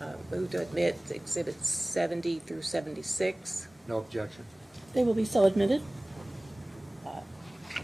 Uh, Move to admit exhibits 70 through 76. No objection. They will be so admitted.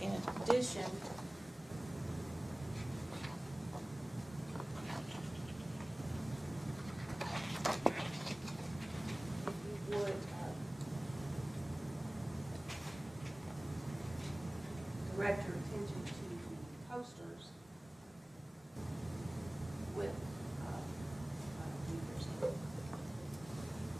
In addition, if you would uh, direct your attention to the posters with, uh, uh, leaders.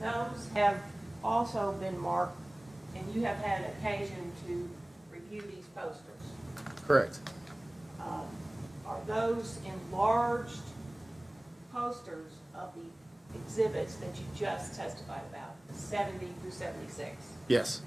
Those have also been marked, and you have had occasion to review these posters. Correct. Um, Are those enlarged posters of the exhibits that you just testified about, 70 through 76? Yes.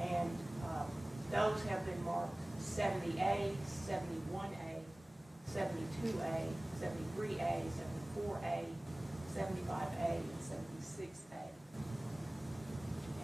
And um, those have been marked 70A, 71A, 72A, 73A, 74A, 75A, and 76A.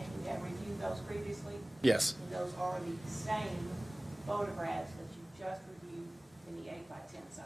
And you have reviewed those previously? Yes. And those are the same photographs that you just reviewed in the eight by ten size.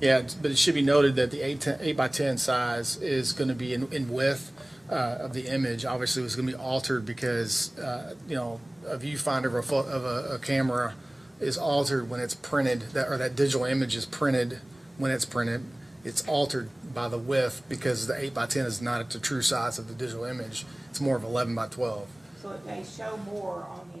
Yeah, but it should be noted that the eight by ten size is going to be in, in width uh, of the image. Obviously, it was going to be altered because, uh, you know, a viewfinder of a, of a, a camera is altered when it's printed, that, or that digital image is printed when it's printed. It's altered by the width because the eight by ten is not the true size of the digital image. It's more of eleven by twelve. So it may show more on the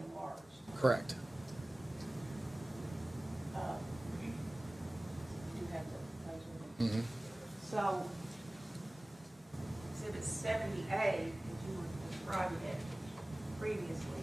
enlarged. Correct. Uh, You do have the measurement. So exhibit seventy A, as you were describing it previously,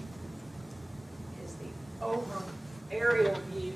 is the over aerial view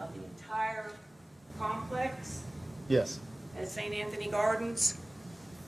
of the entire complex Yes. at St. Anthony Gardens.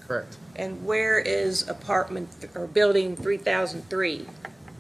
Correct. And where is apartment, or building three thousand three?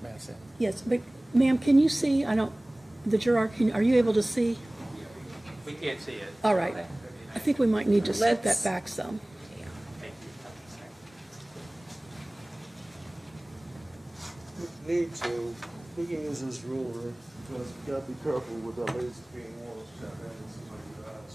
May I? Yes, but ma'am, can you see, I don't, the juror, can, are you able to see? We can't see it. All right. I think we might need to slip that Let's- back some. Thank you. If need to, we can use this ruler, because we gotta be careful with our laser being one of those shot down and somebody's eyes.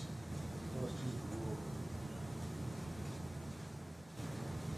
Let's use the ruler.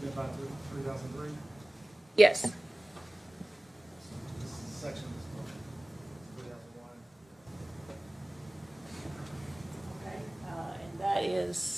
Is that three thousand three? Yes, This section is three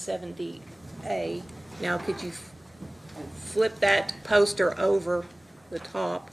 70A. Now could you flip that poster over the top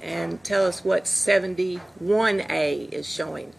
and tell us what 71A is showing?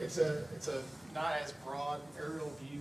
It's a, it's a not as broad aerial view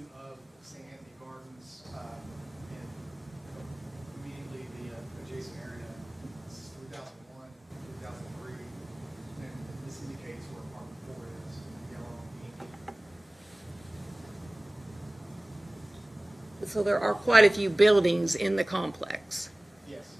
So there are quite a few buildings in the complex. Yes.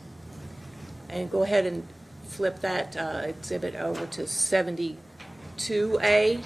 And go ahead and flip that uh, exhibit over to seventy-two A.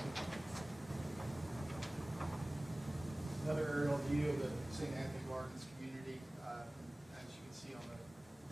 Another aerial view of the St. Anthony Gardens community, uh, as you can see on the,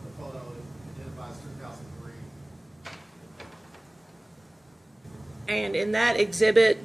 the photo, it identifies three thousand three. And in that exhibit,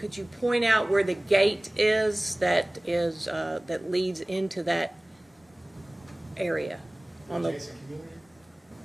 could you point out where the gate is that is, uh, that leads into that area? On the, Adjacent community?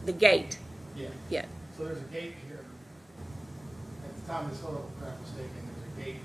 the gate, Yeah. yeah. So there's a gate here. At the time this photograph was taken, there's a gate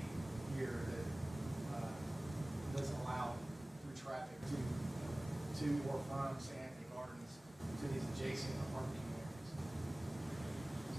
here that uh, doesn't allow through traffic to, to or from. Anthony Gardens to these adjacent apartment communities.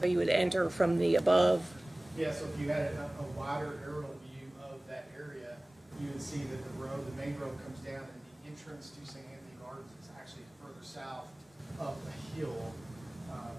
So you would enter from the above, yeah, so if you had a, a wider aerial view of that area, you would see that the road, the main road comes down and the entrance to St. Anthony Gardens is actually further south up a hill. Um,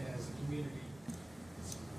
and as the community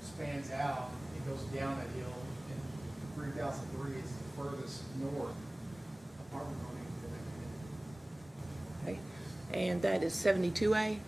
spans out, it goes down that hill and 3003 is the furthest north apartment building for that community. Okay, and that is 72A?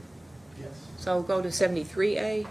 Yes. So go to 73A?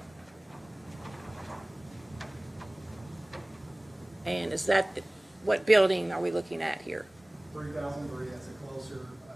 And is that, the- what building are we looking at here? Three thousand three, that's a closer, uh,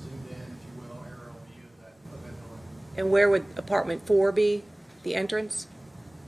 zoomed in, if you will, aerial view of that, of that building. And where would apartment four be, the entrance?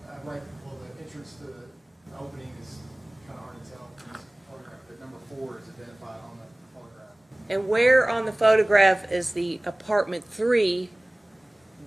Uh, right, well, the entrance to the opening is kind of hard to tell from this photograph, but number four is identified on the photograph. And where on the photograph is the apartment three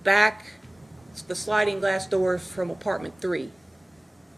back, the sliding glass door from apartment three?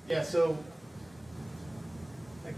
Yeah, so,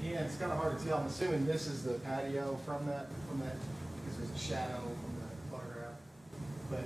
again, it's kind of hard to tell. I'm assuming this is the patio from that, from that, because there's a shadow from the photograph. But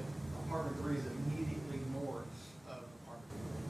apartment three is immediately north of apartment four.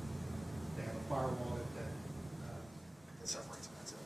They have a firewall that, that, uh, that separates them, that's it.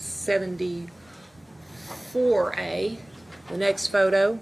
Seventy-four A, the next photo.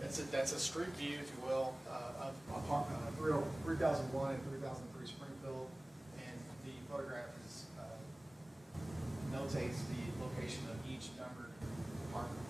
That's a, that's a street view, if you will, uh, of apart, uh, three, three thousand one and three thousand three Springfield. And the photograph is, uh, notates the location of each numbered apartment,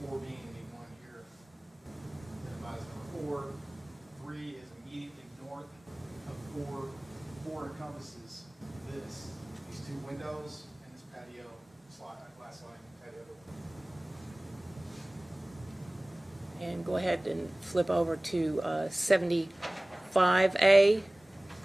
four being the one here. Identified as number four. Three is immediately north of four. Four encompasses this, these two windows and this patio slide, glass sliding patio. And go ahead and flip over to uh, seventy-five A.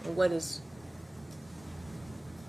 And what is,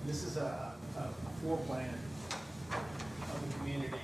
This is a a floor plan of the community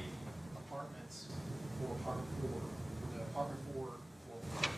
apartments for apartment four, for the apartment four floor plan.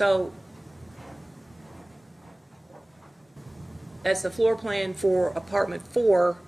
So that's the floor plan for apartment four,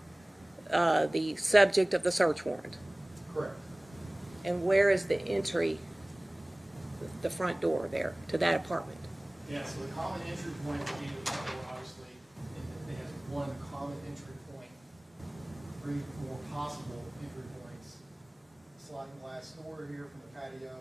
uh, the subject of the search warrant. Correct. And where is the entry, the front door there to that apartment? Yeah, so the common entry point would be the front door, obviously, and it has one common entry point, three more possible entry points. Sliding glass door here from the patio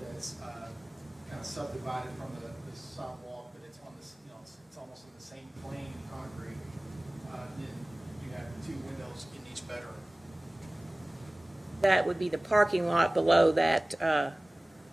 that's, uh, kind of subdivided from the, the sidewalk, but it's on this, you know, it's, it's almost in the same plane of concrete. Uh, then you have two windows in each bedroom. That would be the parking lot below that, uh,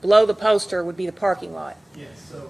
below the poster would be the parking lot. Yes, so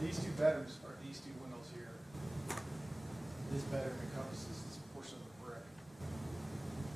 these two bedrooms are these two windows here. This bedroom encompasses this portion of the brick.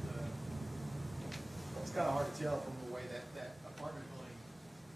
The- It's kind of hard to tell from the way that, that apartment building,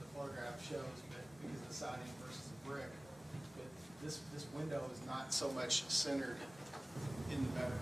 the photograph shows, but because of the siding versus the brick. But this, this window is not so much centered in the bedroom.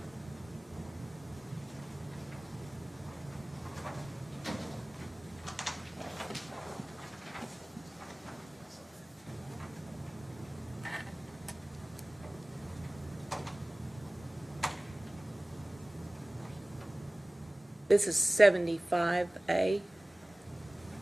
This is seventy-five A.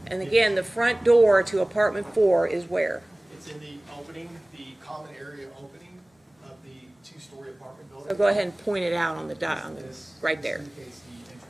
And again, the front door to apartment four is where? It's in the opening, the common area opening of the two-story apartment building. So go ahead and point it out on the dot, on the, This- right this there. indicates the entry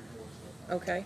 doors. Okay.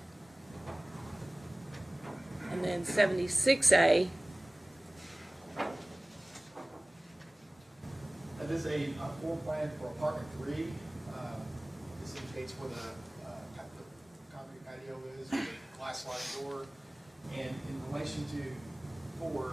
And then seventy-six A, That is a, a floor plan for apartment three. Um, This indicates where the, uh, pa- the concrete patio is, with the glass sliding door. And in relation to four,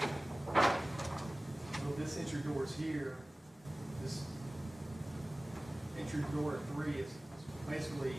so this entry door is here, this entry door three is basically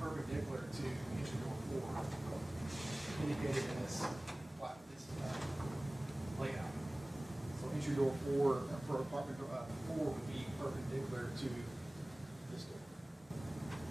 perpendicular to entry door four, indicated in this, this, uh, layout. So entry door four, uh, for apartment, uh, four would be perpendicular to this door.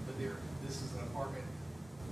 But there, this is an apartment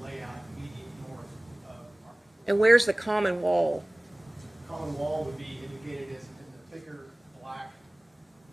layout immediate north of apartment. and where's the common wall? Common wall would be indicated as in the thicker black,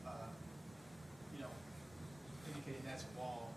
uh, you know, indicating that's a wall.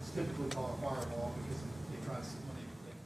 It's typically called a firewall because they try to, when they, they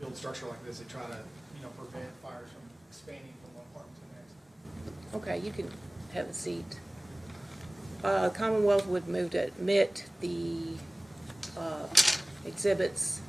build structure like this, they try to, you know, prevent fires from expanding from one apartment to the next. Okay, you can have a seat. Uh, Commonwealth would move to admit the, uh, exhibits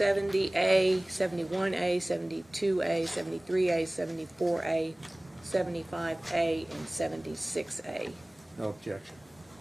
seventy A, seventy-one A, seventy-two A, seventy-three A, seventy-four A, seventy-five A and seventy-six A. No objection.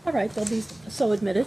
All right, they'll be so admitted.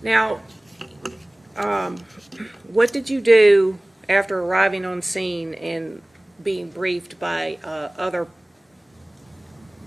Now, um, what did you do after arriving on scene and being briefed by, uh, other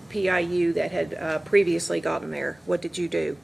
PIU that had, uh, previously gotten there? What did you do?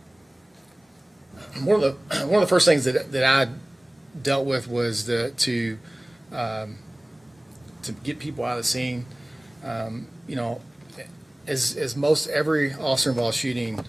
One of the one of the first things that that I dealt with was the to um, to get people out of the scene. Um, you know, as as most every officer involved shooting,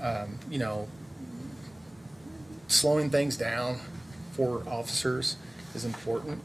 um, you know, slowing things down for officers is important.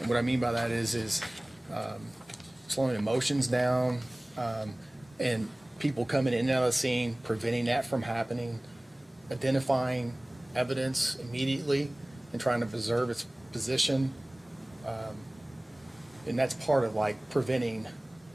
And what I mean by that is is um, slowing emotions down um, and people coming in and out of the scene, preventing that from happening identifying evidence immediately and trying to preserve its position. Um, And that's part of like preventing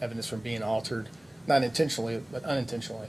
evidence from being altered, not intentionally, but unintentionally.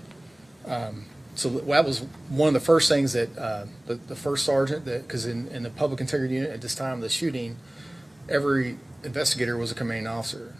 Um, So that was one of the first things that, uh, the, the first sergeant that, because in, in the public integrity unit at this time of the shooting, every investigator was a commanding officer.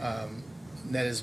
Um, That is,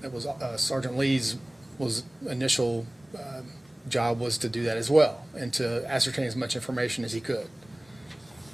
that was uh, Sergeant Lee's was initial um, job was to do that as well and to ascertain as much information as he could.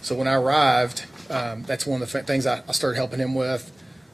So when I arrived, um, that's one of the things I, I started helping him with.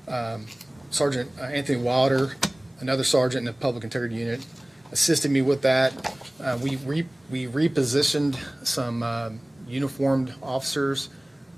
Um, sergeant uh, Anthony Wilder, another sergeant in the public integrity unit, assisted me with that. Uh, we re, we repositioned some um, uniformed officers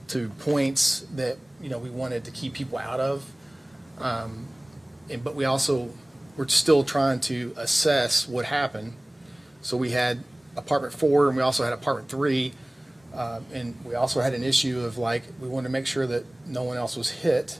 to points that you know we wanted to keep people out of. Um, and, but we also were still trying to assess what happened. So we had apartment four and we also had apartment three. Uh, and we also had an issue of like, we wanted to make sure that no one else was hit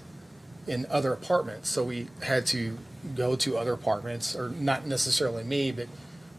in other apartments. So we had to go to other apartments, or not necessarily me, but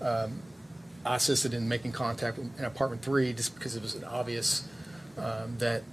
um, I assisted in making contact in apartment three just because it was an obvious um, that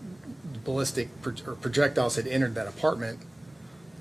ballistic pro- or projectiles had entered that apartment.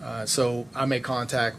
Uh, so I made contact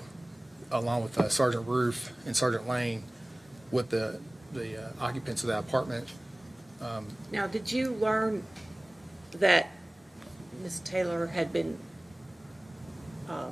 along with uh, Sergeant Roof and Sergeant Lane with the, the uh, occupants of that apartment. Now, did you learn that Ms. Taylor had been, uh,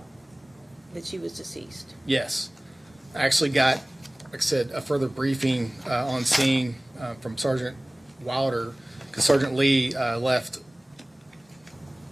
that she was deceased? Yes. I actually got, like I said, a further briefing uh, on scene uh, from Sergeant Wilder, because Sergeant Lee uh, left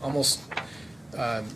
almost, um,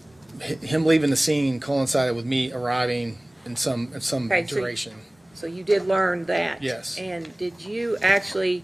hi- him leaving the scene coincided with me arriving in some, in some Okay, so- duration. So you did learn that? Yes. And did you actually,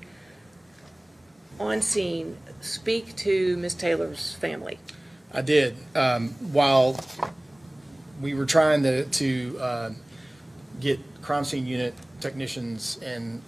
on scene, speak to Ms. Taylor's family? I did. Um, while we were trying to, to uh, get crime scene unit technicians and,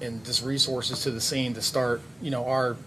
and just resources to the scene to start, you know, our,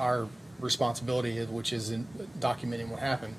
our responsibility, which is in documenting what happened.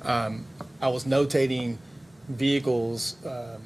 Um, I was notating vehicles uh,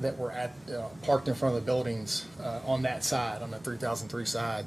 that were at, uh, parked in front of the buildings uh, on that side, on the 3003 side.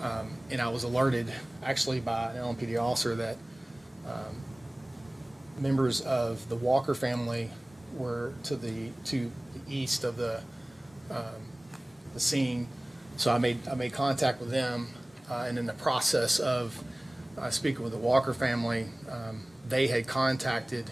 Um, And I was alerted, actually by an LMPD officer, that members of the Walker family were to the to the east of the um, the scene. So I made I made contact with them, uh, and in the process of uh, speaking with the Walker family, um, they had contacted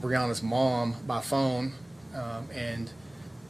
Breonna's mom by phone, um, and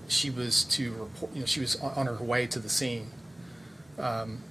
she was to report. You know, she was on her way to the scene. Um,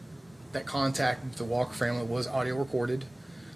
that contact with the Walker family was audio recorded.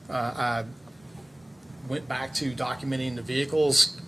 Uh, I went back to documenting the vehicles,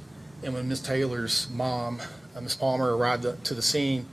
and when Miss Taylor's mom, uh, Miss Palmer, arrived to the scene,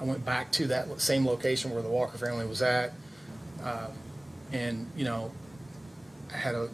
I went back to that same location where the Walker family was at, uh, and you know, I had a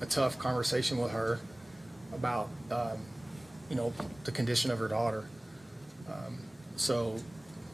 a tough conversation with her about um, you know the condition of her daughter. Um, so,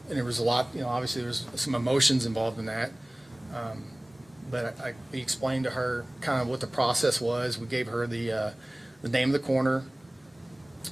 and there was a lot, you know, obviously there was some emotions involved in that. Um, but I, I we explained to her kind of what the process was. We gave her the uh, the name of the coroner,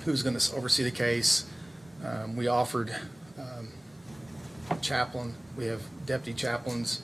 who's going to oversee the case. Um, we offered um, chaplain. We have deputy chaplains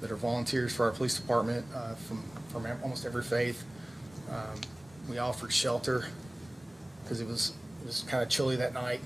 that are volunteers for our police department uh, from from almost every faith. Um, we offered shelter because it was it was kind of chilly that night.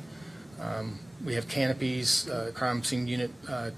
Um, we have canopies. Uh, crime scene unit uh,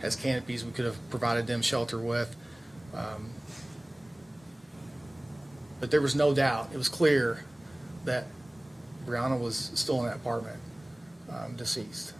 has canopies we could have provided them shelter with. Um, But there was no doubt, it was clear that Breonna was still in that apartment, um, deceased.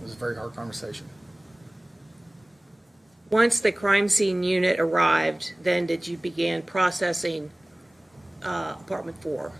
It was a very hard conversation. Once the crime scene unit arrived, then did you begin processing uh, apartment four?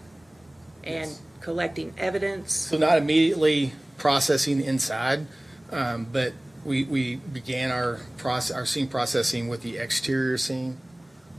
And Yes. collecting evidence? So not immediately processing inside, um, but we, we began our process, our scene processing with the exterior scene,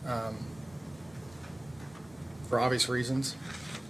um, for obvious reasons.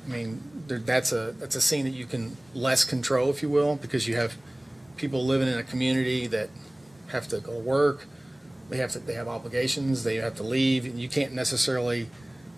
I mean, there, that's a, that's a scene that you can less control, if you will, because you have people living in a community that have to go to work, they have to, they have obligations, they have to leave, and you can't necessarily,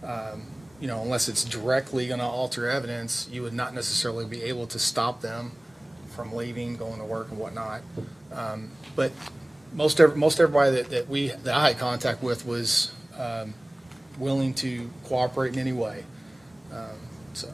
um, you know, unless it's directly going to alter evidence, you would not necessarily be able to stop them from leaving, going to work and whatnot. Um, but most ev- most everybody that, that we that I had contact with was um, willing to cooperate in any way. Um, so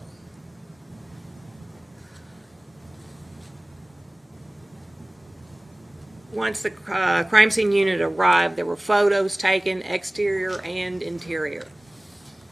Once the uh, crime scene unit arrived, there were photos taken, exterior and interior.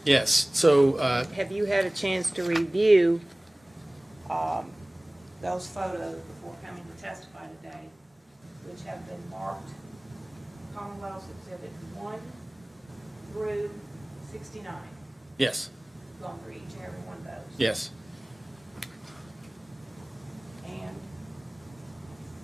Yes, so uh, Have you had a chance to review um, those photos before coming to testify today, which have been marked Commonwealth's Exhibit 1 through 69? yes, Gone through each and every one of those. yes, And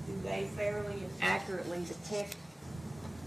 do they fairly and accurately depict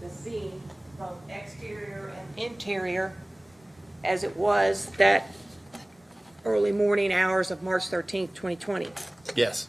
the scene, both exterior and interior, as it was that early morning hours of March 13th, 2020? yes.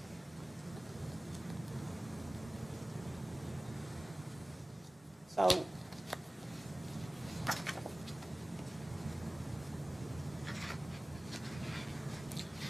So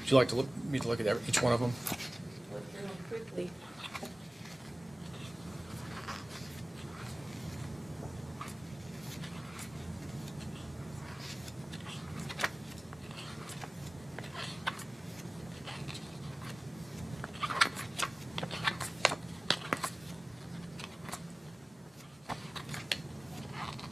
Would you like to look me to look at every, each one of them? look through them quickly.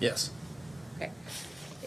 Yes. Okay.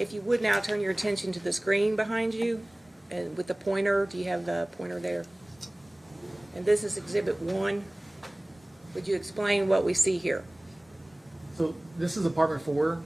If you would now turn your attention to the screen behind you, and with the pointer, do you have the pointer there? And this is Exhibit 1. Would you explain what we see here? So this is apartment four,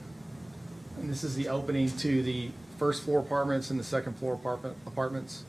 and this is the opening to the first floor apartments and the second floor apartment, apartments.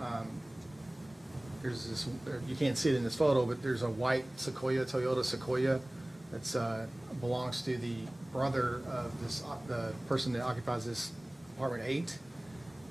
Um, There's this, you can't see it in this photo, but there's a white Sequoia, Toyota Sequoia, that's, uh, belongs to the brother of this, uh, the person that occupies this apartment eight.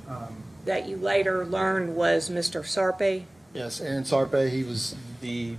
Um, That you later learned was Mr. Sarpee? Yes, Aaron Sarpee, he was the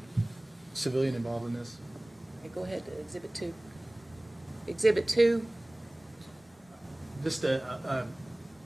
civilian involved in this. Okay, Go ahead to Exhibit 2. Exhibit 2, Just a, a, a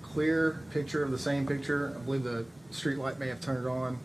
clear picture of the same picture. I believe the street light may have turned on,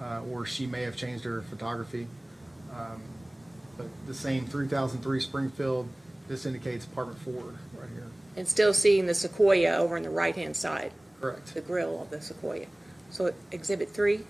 uh, or she may have changed her photography. The same three thousand three Springfield, this indicates apartment four right here. and still seeing the Sequoia over on the right-hand side, Correct. the grill of the Sequoia. So Exhibit 3,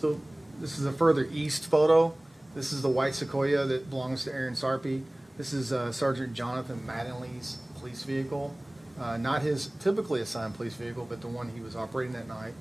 So this is a further east photo. This is the white Sequoia that belongs to Aaron Sarpee. This is uh, Sergeant Jonathan Mattingly's police vehicle. Uh, Not his typically assigned police vehicle, but the one he was operating that night.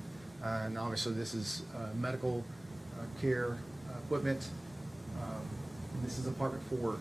Uh, And obviously, this is uh, medical uh, care uh, equipment. Um, and This is apartment four.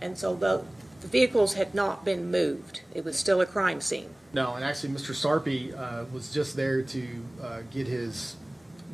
And so the, the vehicles had not been moved. It was still a crime scene. No, and actually, Mr. Sarpee uh, was just there to uh, get his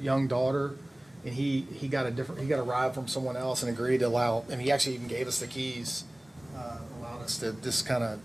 young daughter, and he, he got a different, he got a ride from someone else and agreed to allow, and he actually even gave us the keys, uh, allowed us to just kind of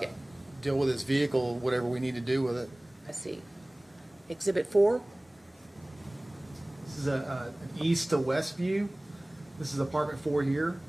Yeah. deal with his vehicle, whatever we need to do with it. I see. Exhibit four? This is a, uh, an east to west view. This is apartment four here.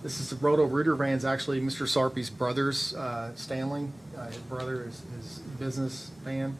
This is the Roto Rooter van's actually Mr. Sarpee's brother's, uh, Stanley. Uh, his brother is his business van.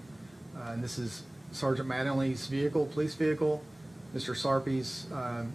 Uh, and this is Sergeant Mattingly's vehicle, police vehicle. Mr. Sarpee's, um,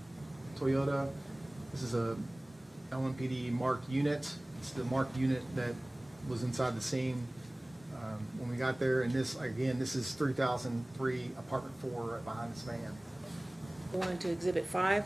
Toyota. This is a LMPD Mark unit. It's the Mark unit that was inside the scene, um, when we got there. And this, again, this is three thousand three, apartment four, behind this van. Go on to exhibit five.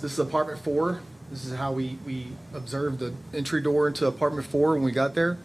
This is apartment four. This is how we, we observed the entry door into apartment four when we got there.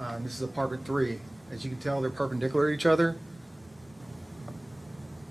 Uh, this is apartment three. As you can tell, they're perpendicular to each other.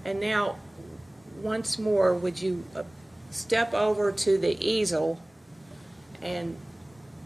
And now, once more, would you uh, step over to the easel and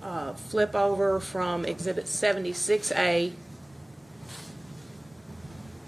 uh, flip over from Exhibit 76A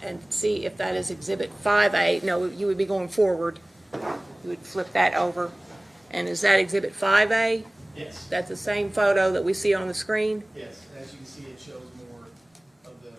and see if that is Exhibit 5A? No, you would be going forward. You would flip that over. And is that Exhibit 5A? Yes. That's the same photo that we see on the screen? Yes, as you can see, it shows more of the.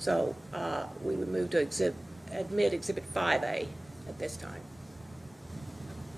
So uh, we would move to exhibit, admit Exhibit 5A at this time.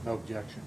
No objection.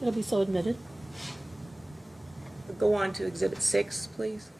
It'll be so admitted. Go on to Exhibit 6, please.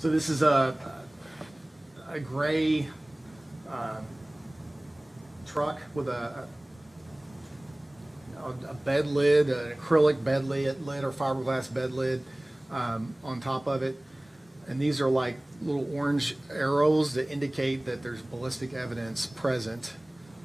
So this is a, a gray um, truck with a, a bed lid, an acrylic bed lid, lid or fiberglass bed lid um, on top of it. And these are like little orange arrows that indicate that there's ballistic evidence present.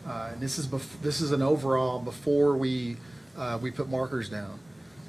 Uh, and this is this is an overall before we uh, we put markers down,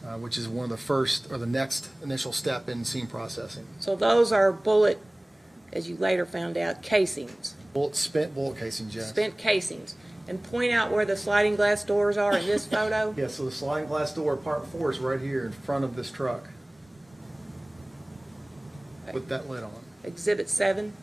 uh, which is one of the first or the next initial step in scene processing. So those are bullet, as you later found out, casings, Bullet spent bullet casings, yes. spent casings. And point out where the sliding glass doors are in this photo. Yeah, so the sliding glass door, part four, is right here in front of this truck with that lid on. Exhibit 7.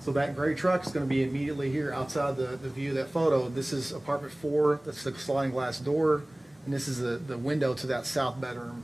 So that gray truck is gonna be immediately here outside the, the view of that photo. This is apartment four, that's the sliding glass door, and this is the, the window to that south bedroom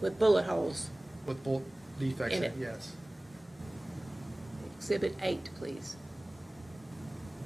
with bullet holes. with bullet defects In in it, it. yes. Exhibit 8, please.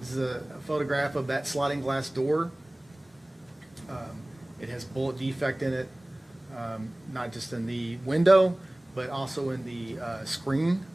This is a a photograph of that sliding glass door. Um, It has bullet defect in it, um, not just in the window, but also in the uh, screen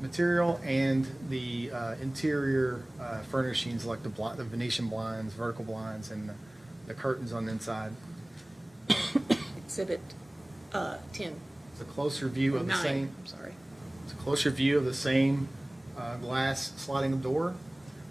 material and the uh, interior uh, furnishings like the bli- the Venetian blinds, vertical blinds, and the- the curtains on the inside. Exhibit uh, 10. It's a closer view of the 9, same, I'm sorry. it's a closer view of the same uh, glass sliding door.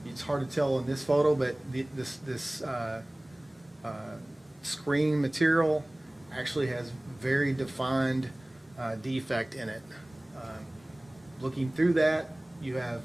It's hard to tell in this photo, but the- this, this uh, uh, screen material actually has very defined uh, defect in it. Um, Looking through that, you have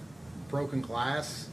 broken glass,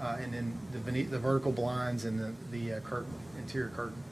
uh, and then the vene- the vertical blinds and the the uh, curtain, interior curtain.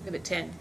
Exhibit 10.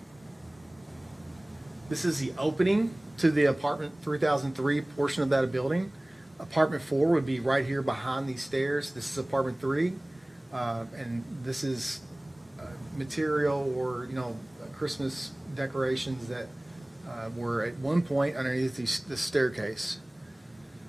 This is the opening to the apartment 3003 portion of that building. Apartment four would be right here behind these stairs. This is apartment three. Uh, And this is uh, material or, you know, Christmas decorations that uh, were at one point underneath these- the staircase.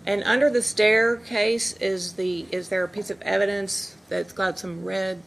And under the staircase is the, is there a piece of evidence that's got some red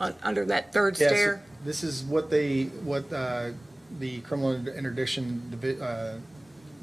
on, under that third Yes, stair? This is what they, what uh, the criminal interdiction divi- uh,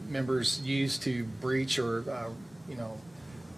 members use to breach or, uh, you know,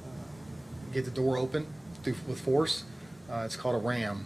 uh, get the door open through- with force. Uh, It's called a ram.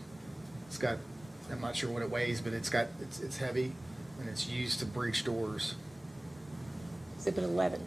It's got, I'm not sure what it weighs, but it's got, it's, it's heavy and it's used to breach doors. Exhibit 11.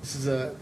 This is a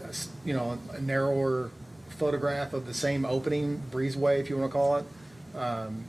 you know, a narrower photograph of the same opening, breezeway, if you want to call it. Um,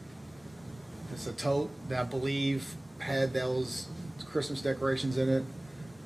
It's a tote that I believe had those Christmas decorations in it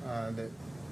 uh, that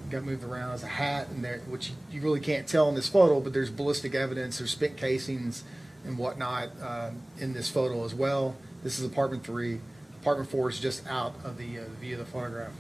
got moved around as a hat and there, which you really can't tell in this photo, but there's ballistic evidence, there's spent casings and whatnot um, in this photo as well. This is apartment three. Apartment four is just out of the uh, view of the photograph.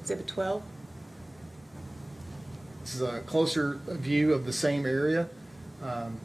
Exhibit 12? This is a closer view of the same area. Um,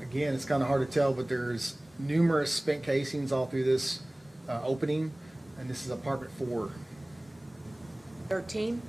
Again, it's kind of hard to tell, but there's numerous spent casings all through this uh, opening, and this is apartment four. 13?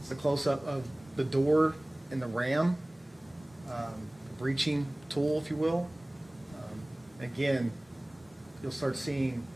It's a close-up of the door and the ram, um, breaching tool, if you will. Again, you'll start seeing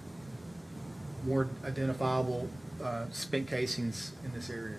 more identifiable uh, spent casings in this area.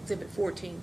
Exhibit 14?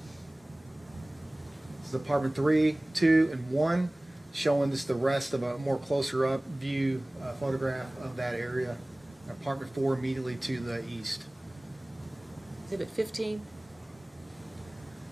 This is apartment three, two, and one, showing just the rest of a more closer up view uh, photograph of that area. Apartment four immediately to the east. Exhibit 15?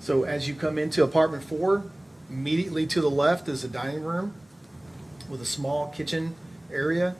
So as you come into apartment four, immediately to the left is a dining room with a small kitchen area.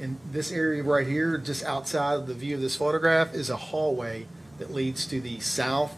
And this area right here, just outside of the view of this photograph, is a hallway that leads to the south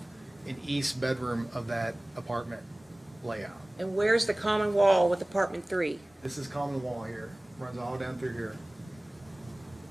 and east bedroom of that apartment layout. And where's the common wall with apartment 3? This is common wall here, runs all down through here.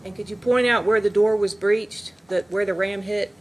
And could you point out where the door was breached, that, where the ram hit?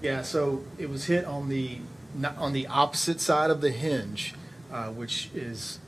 Yeah, so it was hit on the, on the opposite side of the hinge, uh, which is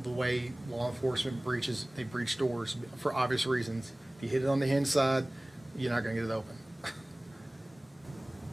the way law enforcement breaches, they breach doors for obvious reasons. If you hit it on the hinge side, you're not gonna get it open.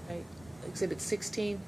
Right. Exhibit 16?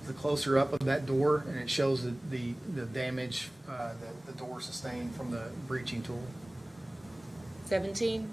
It's a closer up of that door, and it shows the, the, the damage, uh, that the door sustained from the breaching tool. 17?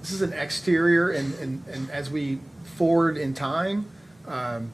This is an exterior, and, and, and as we forward in time, um,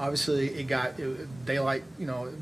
obviously it got it- daylight, you know,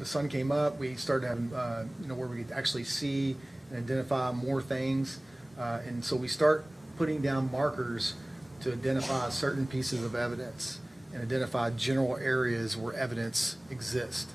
the sun came up, we started having, uh, you know, where we could actually see and identify more things. Uh, and so we start putting down markers to identify certain pieces of evidence and identify general areas where evidence exists.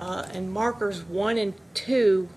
Uh, and markers 1 and 2,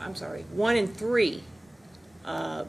I'm sorry, 1 and 3, uh,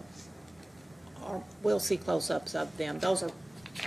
are, we'll see close-ups of them. Those are,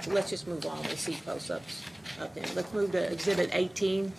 let's just move on, we'll see close-ups them. Let's move to exhibit 18.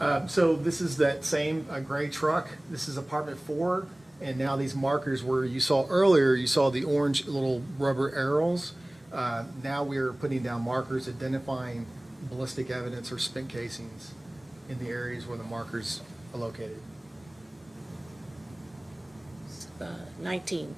Uh, So this is that same uh, gray truck. This is apartment four. And now these markers where you saw earlier, you saw the orange little rubber arrows. Uh, Now we are putting down markers identifying ballistic evidence or spent casings in the areas where the markers are located. Uh, 19.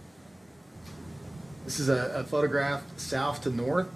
This is a, a photograph south to north,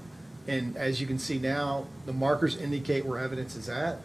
and as you can see now, the markers indicate where evidence is at.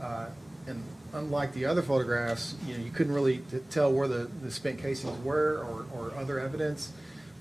Uh, And unlike the other photographs, you know, you couldn't really t- tell where the, the spent casings were or, or other evidence.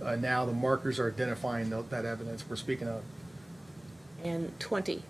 Uh, now the markers are identifying tho- that evidence we're speaking of. And 20.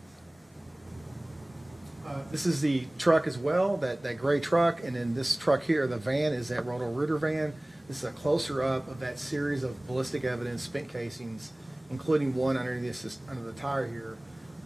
Uh, This is the truck as well, that, that gray truck, and then this truck here, the van, is that Roto-Rooter van. This is a closer up of that series of ballistic evidence, spent casings, including one underneath this, under the tire here,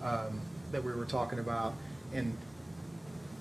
um, that we were talking about. And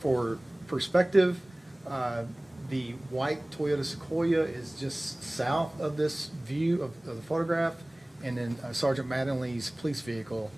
for perspective, uh, the white Toyota Sequoia is just south of this view of, of the photograph, and then uh, Sergeant Mattingly's police vehicle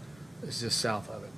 is just south of it.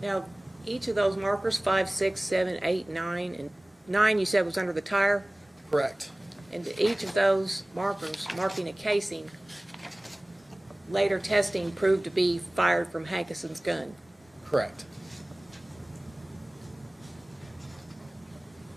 Now, each of those markers, five, six, seven, eight, nine, and 9 you said was under the tire? Correct. And each of those markers marking a casing, later testing proved to be fired from Hankison's gun. Correct.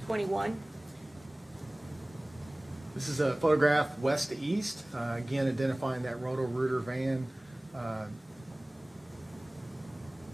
21? This is a photograph west to east, uh, again identifying that Roto-Rooter van, uh,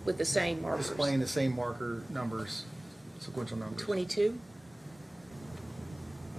With the same markers. displaying the same marker numbers, sequential numbers. 22?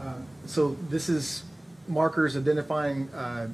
Uh, So this is markers identifying uh,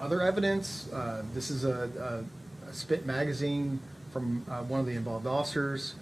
other evidence. Uh, This is a a- a spit magazine from uh, one of the involved officers.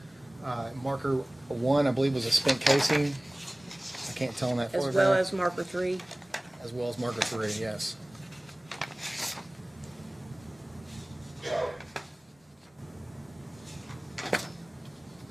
Uh, Marker one, I believe, was a spent casing. I can't tell in that As well as marker 3? as well as marker three, yes.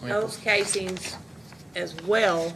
Those casings as well,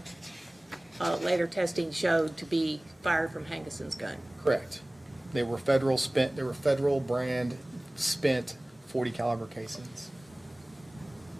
uh, later testing showed to be fired from Hankison's gun. Correct. They were federal spent, they were federal brand spent forty caliber casings.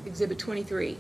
Exhibit twenty-three.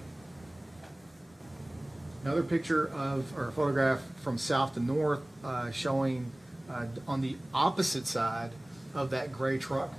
Another picture of, or a photograph from south to north, uh, showing, uh, on the opposite side of that gray truck,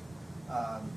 um,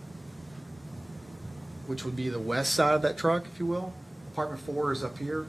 which would be the west side of that truck, if you will. Apartment four is up here,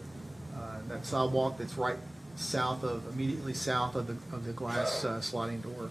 uh, that sidewalk that's right south of, immediately south of the, of the glass uh, sliding door.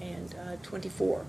And uh, 24.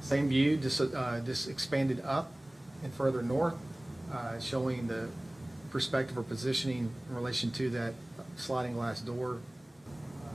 Same view, just, uh, just expanded up and further north, uh, showing the perspective or positioning in relation to that sliding glass door. Uh,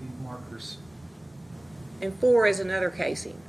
These markers. And 4 is another casing.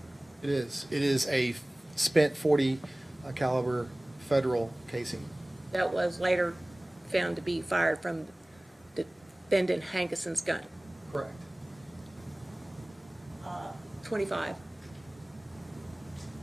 It is, it is a spent forty uh, caliber federal casing. That was later found to be fired from defendant Hankison's gun. Correct. 25.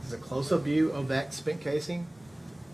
This is a close-up view of that spent casing,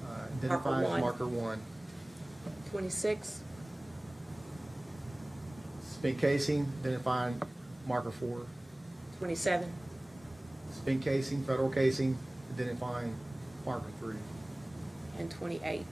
uh, identified as one. marker one. 26. Spent casing, identifying marker four. 27. Spent casing, federal casing, identifying marker three. And 28.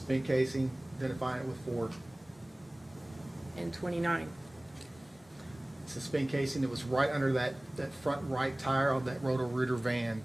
Spent casing, identifying it with four. And 29. It's a spent casing that was right under that, that front right tire of that Roto-Rooter van,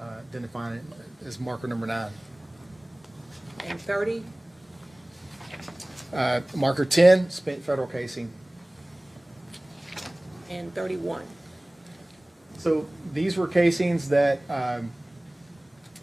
uh, identifying it as marker number nine. And 30. Uh, Marker ten, spent federal casing. And 31. So these were casings that, um,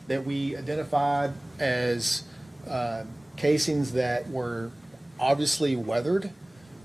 that we identified as, uh, casings that were obviously weathered.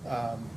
Um,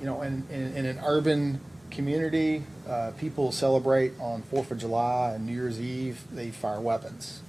You know, in, in, in an urban community, uh, people celebrate on Fourth of July and New Year's Eve, they fire weapons.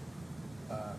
Uh,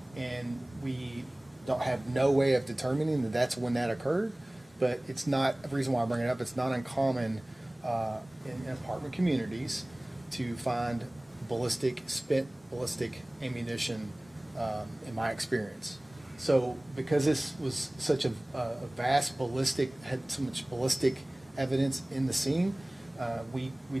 And we don't have no way of determining that that's when that occurred, but it's not, the reason why I bring it up, it's not uncommon uh, in in apartment communities to find ballistic, spent ballistic ammunition, um, in my experience. So because this was such a, a vast ballistic, had so much ballistic evidence in the scene, uh, we, we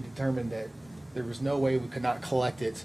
determined that there was no way we could not collect it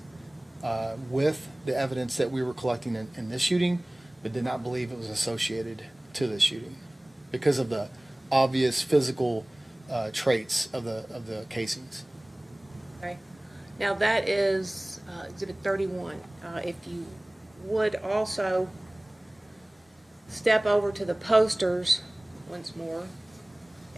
uh, with the evidence that we were collecting in, in this shooting, but did not believe it was associated to this shooting because of the obvious physical uh, traits of the of the casings. Okay. Now that is uh, Exhibit 31. Uh, If you would also step over to the posters once more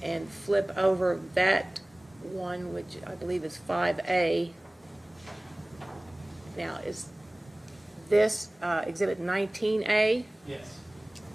and flip over that one, which I believe is 5A. Now, is this uh, Exhibit 19A? Yes.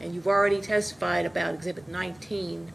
And you've already testified about Exhibit 19.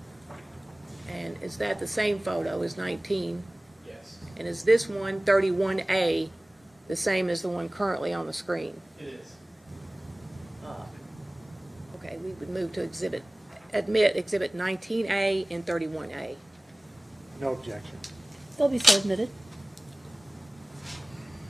And is that the same photo as 19? Yes, And is this one, 31A, the same as the one currently on the screen? it is. Okay, we would move to exhibit, admit Exhibit 19A and 31A. No objection. They'll be so admitted.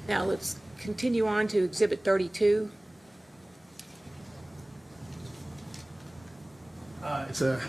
Now, let's continue on to Exhibit 32. Uh, it's a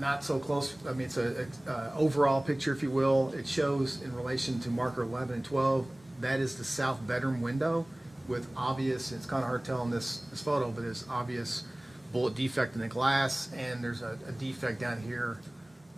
not so close. I mean, it's a, a uh, overall picture, if you will. It shows in relation to marker 11 and 12. That is the south bedroom window with obvious. It's kind of hard to tell in this this photo, but there's obvious bullet defect in the glass, and there's a, a defect down here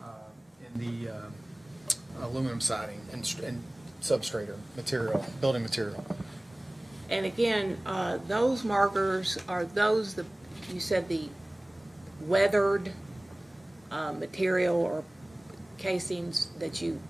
uh, in the uh, aluminum siding and, and substrator material, building material. And again, uh, those markers, are those the, you said the weathered uh, material or casings that you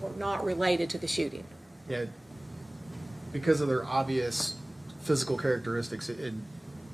were not related to the shooting? Yeah, because of their obvious physical characteristics, it, it,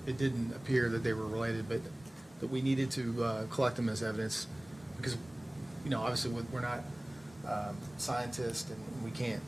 it didn't appear that they were related, but that we needed to, uh, collect them as evidence, because, you know, obviously, we- we're not, um, scientists, and we can't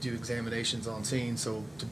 do examinations on scene, so to,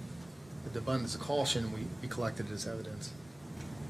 with the abundance of caution, we, we collected it as evidence.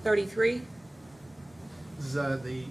Thirty-three? This is uh, the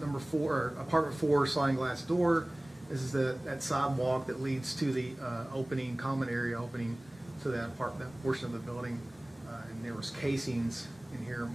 number four, apartment four sliding glass door. This is the, that sidewalk that leads to the uh, opening, common area opening to that apartment, that portion of the building. Uh, And there was casings in here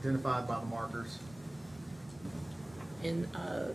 identified by the markers. In uh,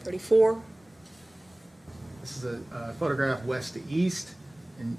thirty-four? This is a uh, photograph west to east, and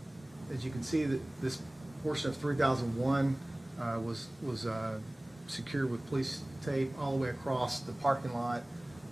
as you can see, that this portion of 3001 uh, was, was uh, secured with police tape all the way across the parking lot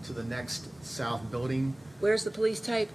to the next south building, Where's the police tape?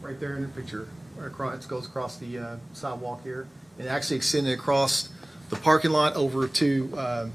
Right there in the picture. Across, it goes across the uh, sidewalk here. and actually extended across the parking lot over to uh,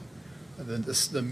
the, the,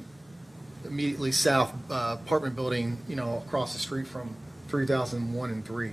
immediately south uh, apartment building, you know, across the street from 3001 and 3.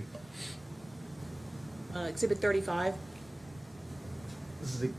Uh, exhibit 35. This is the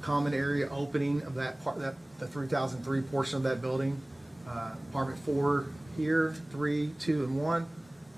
common area opening of that part, that the 3003 portion of that building. Uh, apartment 4 here, 3, 2, and 1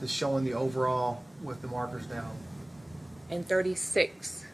the showing the overall with the markers down. And 36.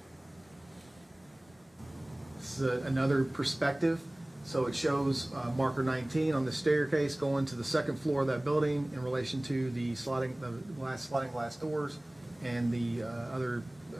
This is a, another perspective. So it shows uh, marker 19 on the staircase going to the second floor of that building in relation to the sliding the glass sliding glass doors and the uh, other uh,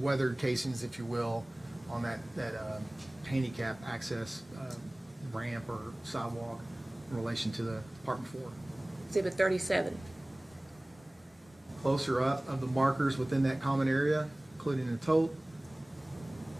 weather casings, if you will, on that that uh, handicap access uh, ramp or sidewalk in relation to the apartment floor. Exhibit 37. Closer up of the markers within that common area, including the tote.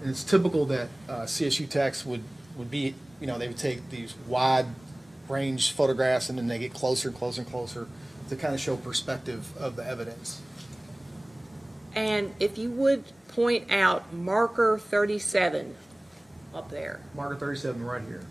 And it's typical that uh, CSU techs would, would be, you know, they would take these wide range photographs and then they get closer and closer and closer to kind of show perspective of the evidence. And if you would point out marker thirty-seven up there. Marker thirty-seven right here.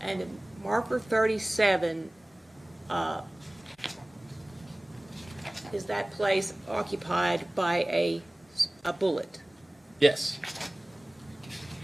And marker thirty-seven, uh, is that place occupied by a, a bullet? Yes.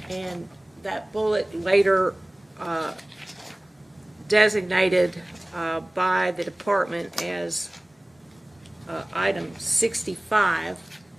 And that bullet later uh, designated uh, by the department as uh, item 65,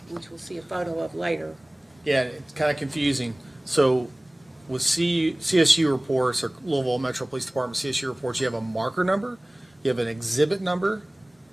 which we'll see a photo of later. Yeah, it's kind of confusing. So with C, CSU reports or Louisville Metro Police Department CSU reports, you have a marker number, you have an exhibit number,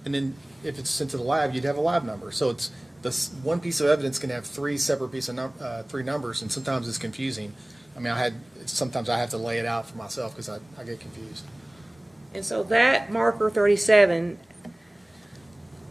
and then if it's sent to the lab, you'd have a lab number. So it's, this, one piece of evidence can have three separate piece of num, uh, three numbers, and sometimes it's confusing. I mean, I had, sometimes I have to lay it out for myself because I, I get confused. And so that marker 37,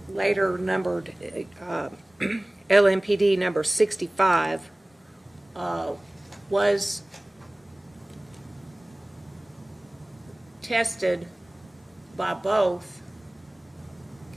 later numbered uh, LMPD number 65, uh, was tested by both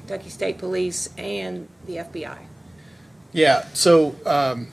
Kentucky State Police and the FBI. Yeah, so um,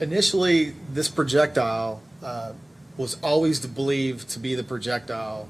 initially, this projectile uh, was always believed to be the projectile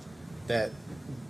that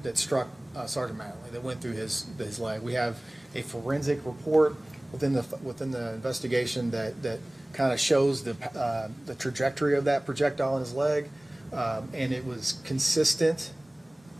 that struck uh, Sergeant Mattingly, that went through his his leg. We have a forensic report within the within the investigation that that kind of shows the uh, the trajectory of that projectile in his leg, um, and it was consistent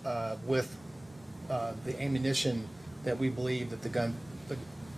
uh, with uh, the ammunition that we believe that the gun the,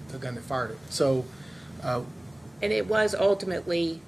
the gun that fired it. So uh, And it was ultimately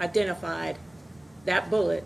identified, that bullet,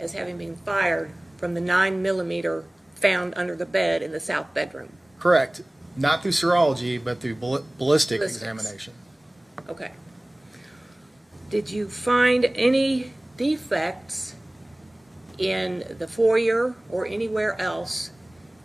as having been fired from the 9 millimeter found under the bed in the south bedroom. correct, not through serology, but through balli- ballistic Ballistics. examination. Okay. Did you find any defects in the foyer or anywhere else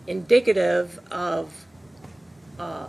indicative of uh,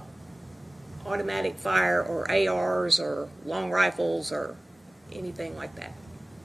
automatic fire or ARs or long rifles or anything like that?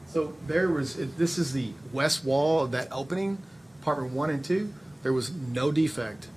So there was, this is the west wall of that opening, apartment one and two, there was no defect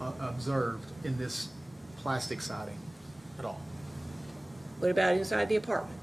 uh, observed in this plastic siding at all. What about inside the apartment?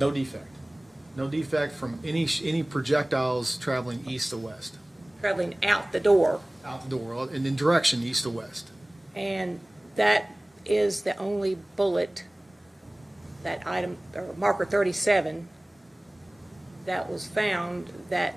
No defect. No defect from any, any projectiles traveling east to west, Traveling out the door, out the door, and in direction east to west. and that is the only bullet, that item, or marker 37, that was found that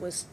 was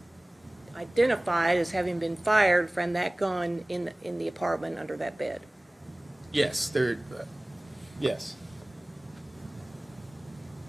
identified as having been fired from that gun in, the- in the apartment under that bed. Yes, there, uh, yes.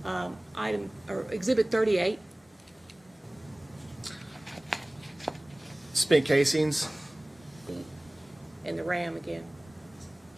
Um, Item, or Exhibit 38, spent casings. And the RAM again.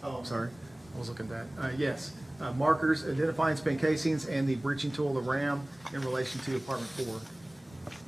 Oh, I'm sorry. I was looking at that. Uh, yes, uh, markers identifying spent casings and the breaching tool, the RAM, in relation to apartment four.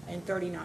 And 39.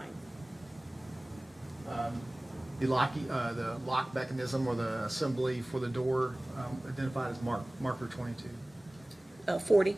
The lock, uh, the lock mechanism or the assembly for the door, um, identified as mark, marker twenty-two. Uh, 40.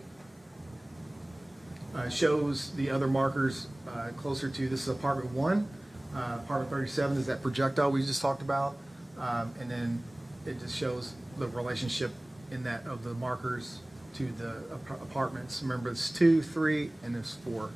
Uh, shows the other markers, uh, closer to, this is apartment one. Uh, apartment thirty-seven is that projectile we just talked about. Um, and then it just shows the relationship in that of the markers to the ap- apartments. Remember, it's two, three, and it's four.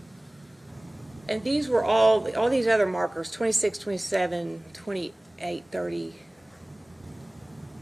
And these were all, all these other markers, 26, 27, 28, 30,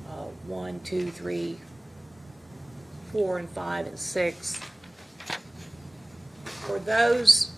uh, 1, 2, 3, 4, and 5, and 6. Were those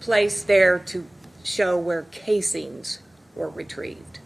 placed there to show where casings were retrieved?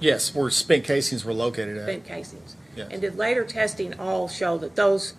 Yes, where spent casings were located at. Spent casings? Yes. And did later testing all show that those,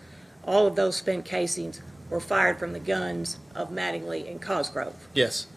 all of those spent casings were fired from the guns of Mattingly and Cosgrove? Yes.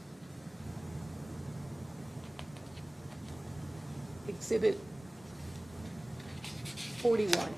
Exhibit 41.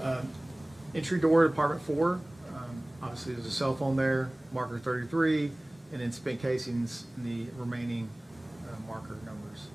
Uh, entry door to apartment four, obviously there's a cell phone there, marker thirty-three, and then spent casings in the remaining uh, marker numbers.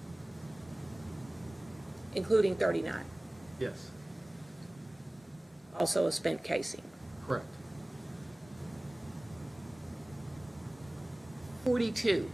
including 39, Yes, also a spent casing. correct. 42,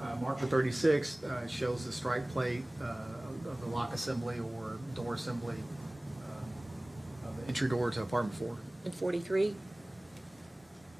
Uh, Marker thirty-six uh, shows the strike plate uh, of of the lock assembly or door assembly um, of the entry door to apartment four. And 43,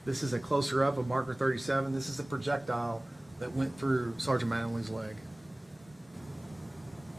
This is a closer up of marker thirty-seven. This is the projectile that went through Sergeant Mattingly's leg.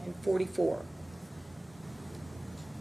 and 44,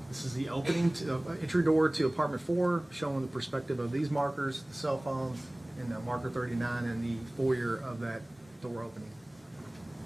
This is the opening to, uh, entry door to apartment four, showing the perspective of these markers, the cell phones, and the marker thirty-nine and the foyer of that door opening.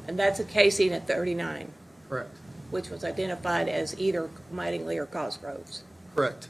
and that's a casing at 39, Correct. which was identified as either Mattingly or Cosgrove's, Correct.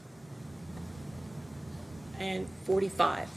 And 45,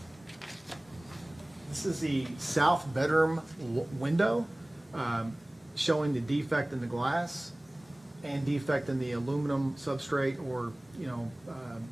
This is the south bedroom w- window, um, showing the defect in the glass and defect in the aluminum substrate or, you know, um,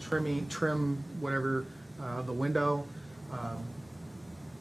trimming, trim, whatever, uh, the window. Um,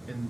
And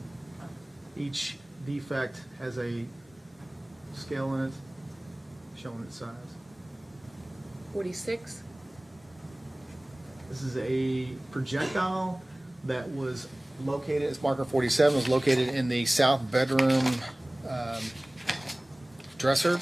each defect has a scale in it, showing its size. 46, This is a projectile that was located, it's marker 47, was located in the south bedroom um, dresser.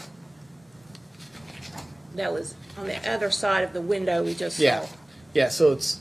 that was on the other side of the window we just saw. Yeah, yeah, so it's,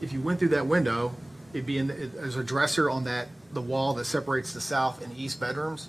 if you went through that window, it'd be in, the- it- there's a dresser on that, the wall that separates the south and east bedrooms.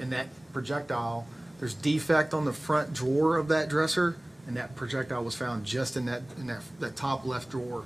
And that projectile, there's defect on the front drawer of that dresser, and that projectile was found just in that, in that, that top left drawer.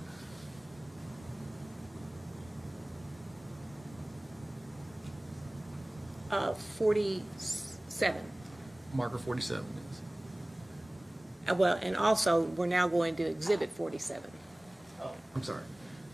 Uh, 47. Marker 47 is. Uh, Well, and also, we're now going to Exhibit 47. Oh, I'm sorry.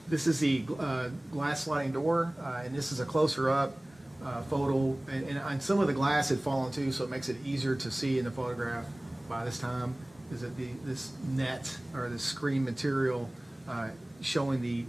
This is the uh, glass sliding door, uh, and this is a closer up uh, photo. And, and and some of the glass had fallen too, so it makes it easier to see in the photograph by this time. Is that the, this net or the screen material uh, showing the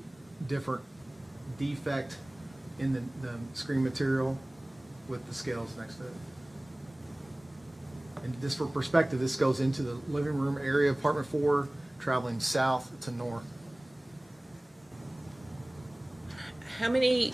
different defect in the, the screen material with the scales next to it. And just for perspective, this goes into the living room area, apartment four, traveling south to north. How many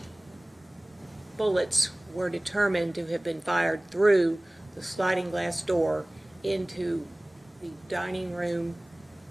bullets were determined to have been fired through the sliding glass door into the dining room,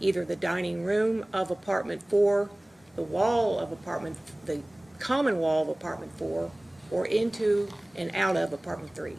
either the dining room of apartment four, the wall of apartment, the common wall of apartment four, or into and out of apartment three?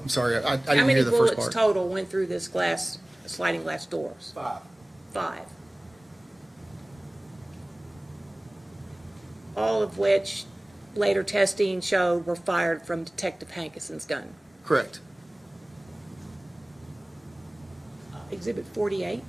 I'm sorry, I, I How didn't many hear the first bullets part. total went through this glass, sliding glass doors? Five. Five. All of which later testing showed were fired from Detective Hankison's gun. Correct. Exhibit 48,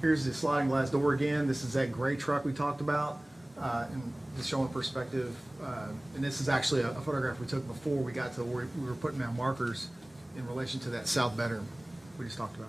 Here's the sliding glass door again. This is that gray truck we talked about. Uh, and just showing perspective. Uh, and this is actually a, a photograph we took before we got to where we were putting down markers in relation to that south bedroom we just talked about.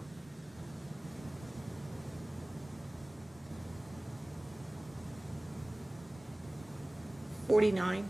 Forty-nine?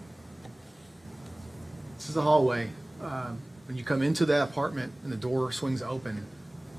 This is the hallway. Um, When you come into that apartment and the door swings open,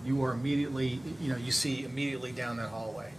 you are immediately, you know, you see immediately down that hallway.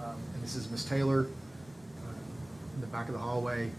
Um, And this is Miss Taylor uh, in the back of the hallway.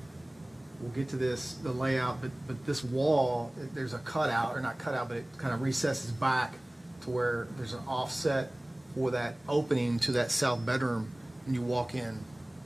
We'll get to this, the layout, but, but this wall, there's a cutout, or not cutout, but it kind of recesses back to where there's an offset for that opening to that south bedroom and you walk in.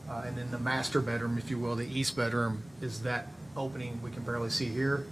Uh, And then the master bedroom, if you will, the east bedroom, is that opening we can barely see here.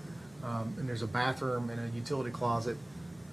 Um, And there's a bathroom and a utility closet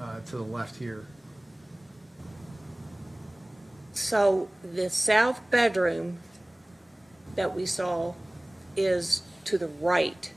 uh, to the left here. So the south bedroom that we saw is to the right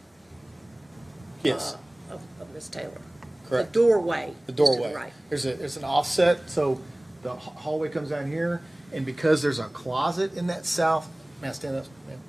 Yes, uh, of, of Ms. Taylor. Correct. The doorway the is to doorway. the right. There's a, there's an offset, so the ha- hallway comes down here, and because there's a closet in that south, may I stand up? ma'am?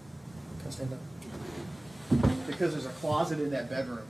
Can I stand up? Because there's a closet in that bedroom,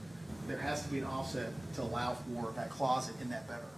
there has to be an offset to allow for that closet in that bedroom,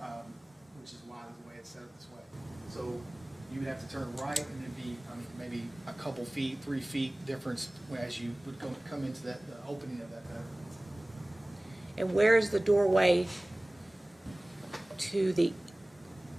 um, which is why the way it's set up this way. So you would have to turn right, and it'd be, I mean, maybe a couple feet, three feet difference as you would go, come into that, the opening of that bedroom. And where is the doorway to the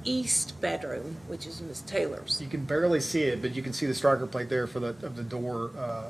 east bedroom, which is Ms. Taylor's? You can barely see it, but you can see the striker plate there for the, of the door, uh,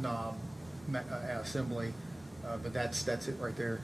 knob, uh, assembly, uh, but that's, that's it right there.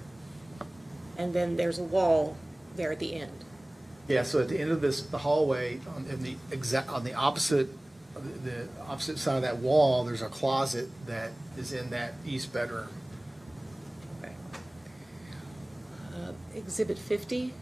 And then there's a wall there at the end. Yeah, so at the end of this, the hallway, on, in the exact, on the opposite, the opposite side of that wall, there's a closet that is in that east bedroom. Okay. Uh, Exhibit 50,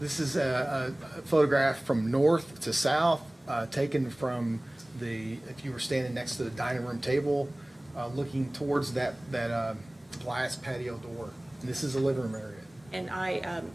This is a, a photograph from north to south, uh, taken from the, if you were standing next to the dining room table, uh, looking towards that, that, uh, glass patio door. This is the living room area. and I um,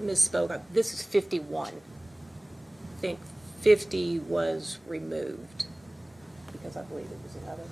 misspoke, Uh, this is 51. I think 50 was removed, because I believe it was another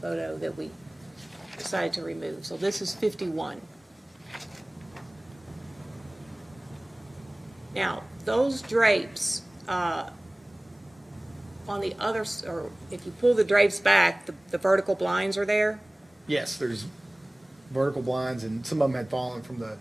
photo that we decided to remove. So this is 51. Now, those drapes, uh, on the other, s- or if you pull the drapes back, the the vertical blinds are there? Yes, there's vertical blinds and some of them had fallen from the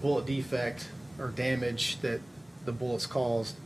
bullet defect or damage that the bullets caused,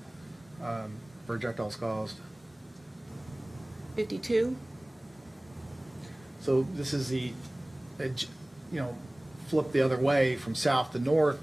um, projectiles caused. 52? So this is the, edge- you know, flip the other way from south to north.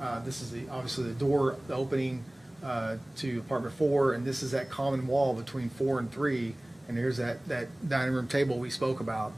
Uh, This is the, obviously the door, the opening uh, to apartment four, and this is that common wall between four and three. And here's that, that dining room table we spoke about.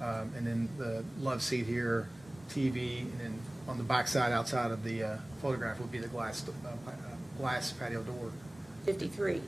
Um, And then the love seat here, TV, and then on the backside outside of the uh, photograph would be the glass, uh, glass patio door. 53?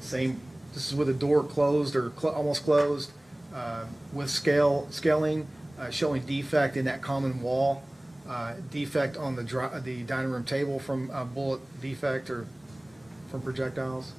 Same, this is with the door closed or cl- almost closed, uh, with scale, scaling, uh, showing defect in that common wall, uh, defect on the dri- the dining room table from a bullet defect or from projectiles.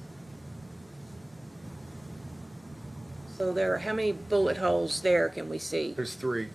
So there, are how many bullet holes there can we see? There's three.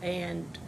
And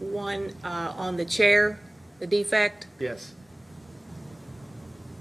one uh, on the chair, the defect? Yes.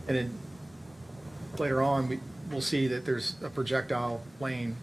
And then later on, we, we'll see that there's a projectile laying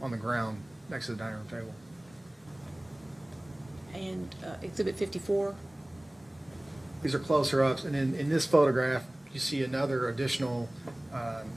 on the ground next to the dining room table. And uh, Exhibit 54? These are closer ups, and in, in this photograph, you see another additional um,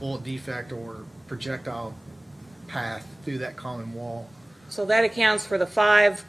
bullet defect or projectile path through that common wall. So that accounts for the five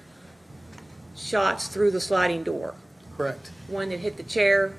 shots through the sliding door. Correct. One that hit the chair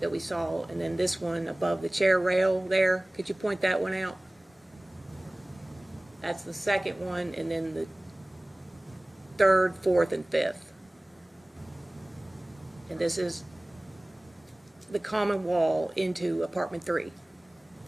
that we saw, and then this one above the chair rail there. Could you point that one out? That's the second one, and then the third, fourth, and fifth. And this is the common wall into apartment three.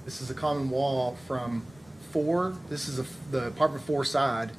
This is a common wall from four, this is a- the apartment four side,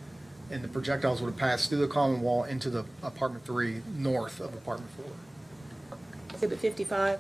and the projectiles would have passed through the common wall into the apartment three, north of apartment four. Exhibit 55?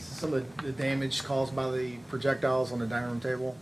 Some of the damage caused by the projectiles on the dining room table.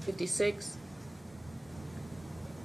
56?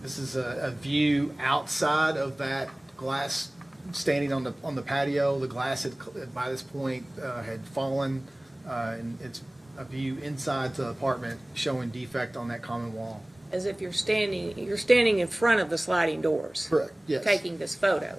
This is a, a view outside of that glass, standing on the, on the patio. The glass had, cl- by this point, uh, had fallen, uh, and it's a view inside the apartment showing defect on that common wall. As if you're standing, you're standing in front of the sliding doors. Correct, yes. Taking this photo.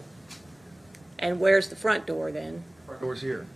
And where's the front door then? Front door's here.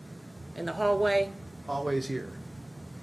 In the hallway? Hallway's here.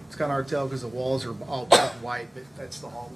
It's kind of hard to tell because the walls are all black and white, but that's the hallway.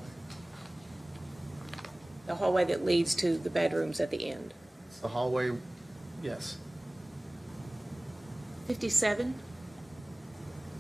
The hallway that leads to the bedrooms at the end. It's the hallway, yes. 57?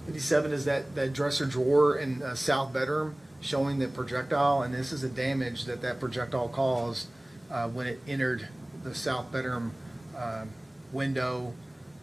57 is that, that dresser drawer in uh, south bedroom showing the projectile, and this is the damage that that projectile caused uh, when it entered the south bedroom um, window.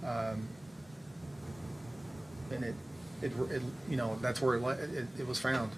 um, And it, it, it, you know, that's where it, it, it was found.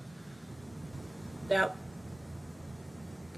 That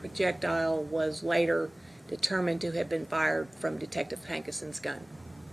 projectile was later determined to have been fired from Detective Hankison's gun.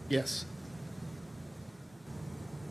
Yes.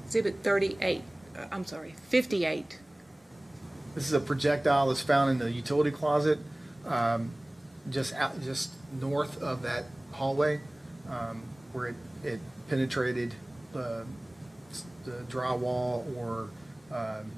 Exhibit 38, uh, I'm sorry, 58. This is a projectile that's found in the utility closet, um, just out, just north of that hallway, um, where it, it penetrated the, the drywall or, um,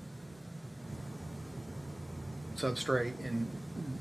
substrate and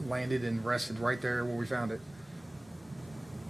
landed and rested right there where we found it.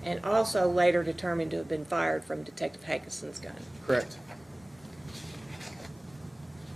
And also later determined to have been fired from Detective Hankison's gun. Correct.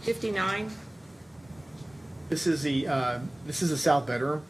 59, This is the, uh, this is the south bedroom.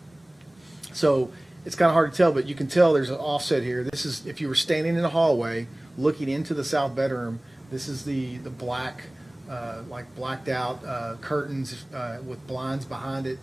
So it's kind of hard to tell, but you can tell there's an offset here. This is, if you were standing in the hallway, looking into the south bedroom, this is the, the black, uh, like blacked out, uh, curtains, uh, with blinds behind it.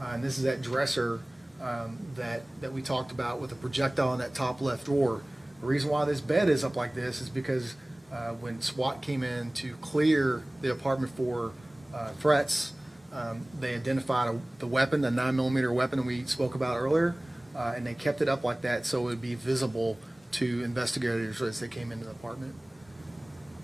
Uh, and this is that dresser, um, that, that we talked about with the projectile in that top left drawer. The reason why this bed is up like this is because, uh, when SWAT came in to clear the apartment for, uh, threats, um, they identified a, the weapon, the nine millimeter weapon we spoke about earlier, uh, and they kept it up like that so it would be visible to investigators as they came into the apartment.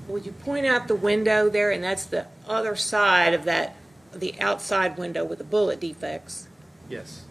would you point out the window there, and that's the other side of that, the outside window with the bullet defects? Yes.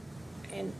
And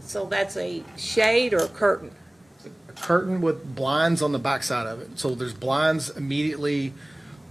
so that's a shade or a curtain? A curtain with blinds on the backside of it. So there's blinds immediately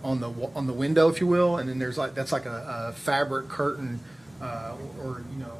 on the on the window, if you will, and then there's like that's like a, a fabric curtain, uh, or you know,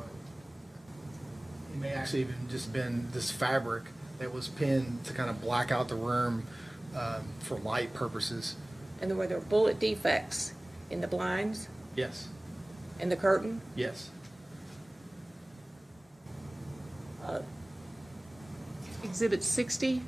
it may actually even just been this fabric that was pinned to kind of black out the room um, for light purposes. And were there bullet defects in the blinds Yes. And the curtain? Yes. Exhibit 60?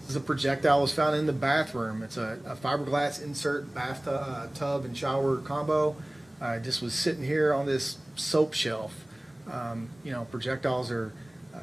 This is a projectile was found in the bathroom. It's a, a fiberglass insert bathtub uh, tub and shower combo. Uh, it just was sitting here on this soap shelf. Um, you know, projectiles are, uh,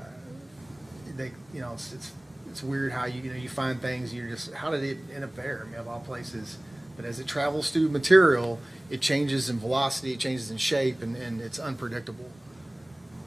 they, you know, it's, it's, it's weird how you, you know, you find things, you're just, how did it end up there? I mean, of all places. But as it travels through material, it changes in velocity, it changes in shape, and, and it's unpredictable.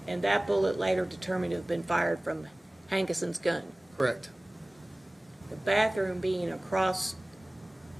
And that bullet later determined to have been fired from Hankison's gun. Correct. The bathroom being across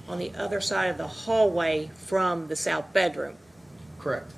on the other side of the hallway from the south bedroom. Correct.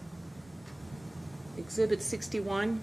Exhibit 61?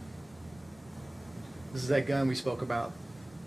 This is that gun we spoke about.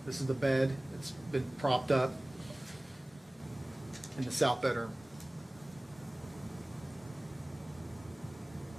This is the bed. It's been propped up in the south bedroom.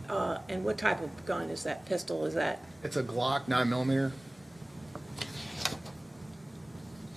Uh, and what type of gun is that? Pistol is that? It's a Glock nine millimeter.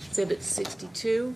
Exhibit 62?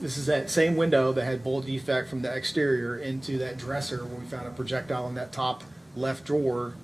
This is that same window that had bullet defect from the exterior into that dresser where we found a projectile in that top left drawer.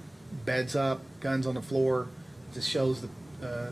Beds up, guns on the floor. Just shows the uh,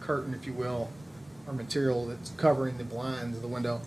curtain, if you will, or material that's covering the blinds of the window.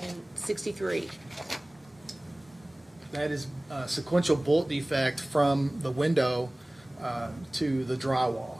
And 63? That is a sequential bolt defect from the window uh, to the drywall.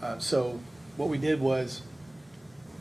Uh, So what we did was,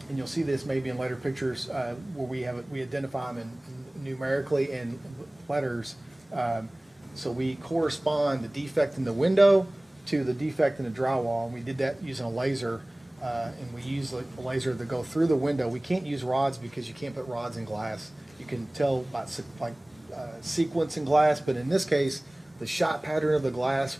and you'll see this maybe in later pictures uh, where we have, we identify them in numerically in letters. Um, So we correspond the defect in the window to the defect in the drywall, and we did that using a laser. uh, And we use a laser to go through the window. We can't use rods because you can't put rods in glass. You can tell by like uh, sequence in glass, but in this case, the shot pattern of the glass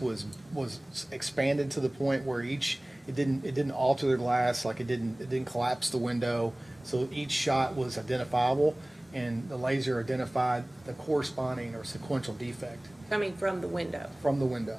was, was expanded to the point where each, it didn't, it didn't alter the glass, like it didn't, it didn't collapse the window. So each shot was identifiable, and the laser identified the corresponding or sequential defect Coming from the window. from the window.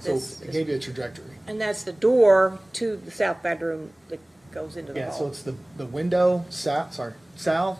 So This- it gave you a trajectory. And that's the door to the south bedroom that goes into the Yeah, so hall. it's the, the window, south, sorry, south,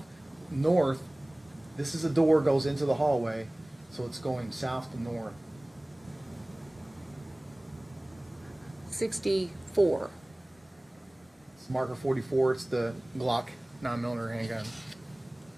north. This is a door goes into the hallway, so it's going south to north. Sixty-four. It's marker forty-four, it's the Glock nine millimeter handgun.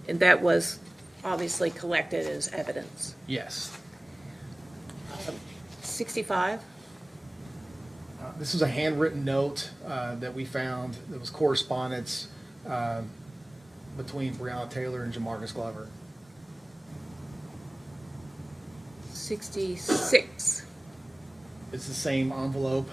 And that was obviously collected as evidence. Yes. Sixty-five? Uh, This is a handwritten note uh, that we found, that was correspondence uh, between Breonna Taylor and Jamarcus Glover. Sixty-six. It's the same envelope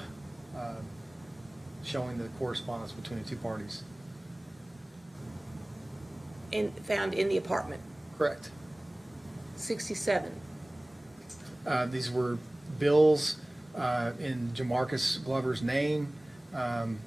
uh, showing the correspondence between the two parties. In, found in the apartment. Correct. Sixty-seven. Uh, These were bills uh, in Jamarcus Glover's name um,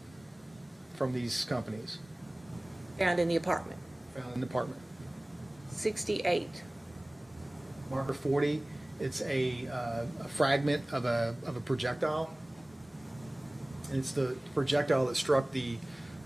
from these companies Found in the apartment. found in the apartment. Sixty-eight. Marker 40, it's a, uh, a fragment of a, of a projectile. And it's the projectile that struck the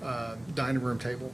uh, dining room table.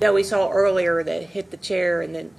That we saw earlier that hit the chair and then,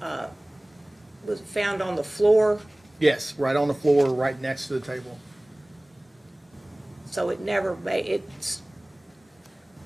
uh, was found on the floor, Yes, right on the floor, right next to the table. so it never made, its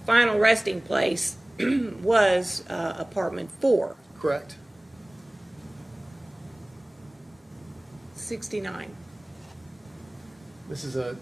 final resting place was, uh, apartment four. Correct. Sixty-nine. This is a, a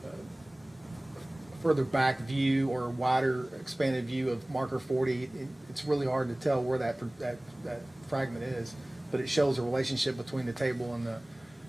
further back view or wider expanded view of marker 40. It, it's really hard to tell where that, that, that fragment is, but it shows a relationship between the table and the,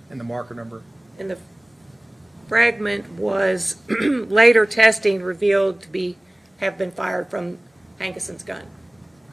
and the marker number. And the fragment was later testing revealed to be, have been fired from Hankison's gun.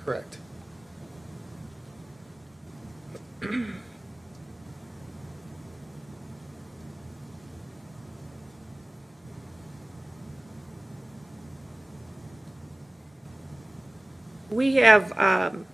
Correct. We have, um,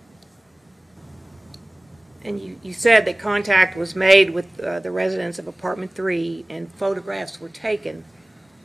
and you, you said that contact was made with uh, the residents of apartment three and photographs were taken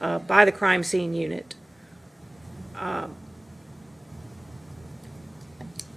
uh, by the crime scene unit. Um,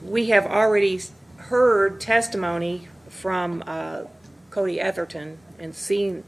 We have already heard testimony from uh, Cody Etherton and seen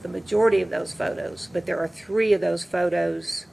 the majority of those photos, but there are three of those photos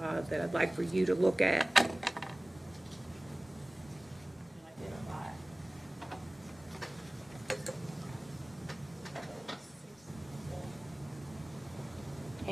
uh, that I'd like for you to look at.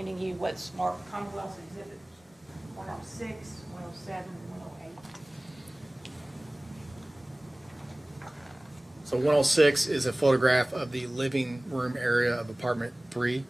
Handing you what's marked Commonwealth's Exhibit 106, 107, and 108. So 106 is a photograph of the living room area of apartment three,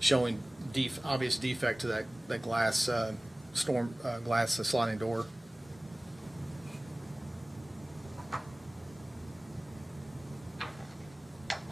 showing def, obvious defect to that, that glass, uh, storm, uh, glass sliding door.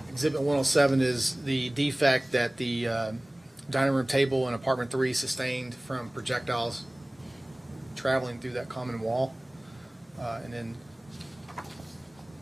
Exhibit 107 is the defect that the uh, dining room table in apartment three sustained from projectiles traveling through that common wall. Uh, And then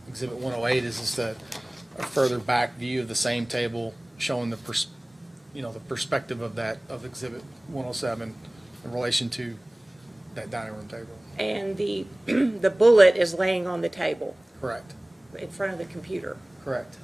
Exhibit 108 is just a, a further back view of the same table showing the, pers- you know, the perspective of that, of Exhibit 107 in relation to that dining room table. And the, the bullet is laying on the table Correct, in front of the computer. correct.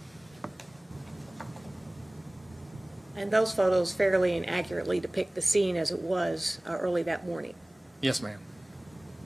And those photos fairly and accurately depict the scene as it was uh, early that morning. Yes, ma'am.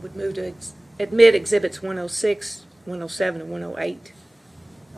Would move to ex- admit exhibits 106, 107, and 108.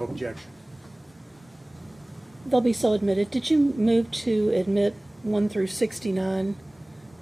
Objection. They'll be so admitted. Did you move to admit 1 through 69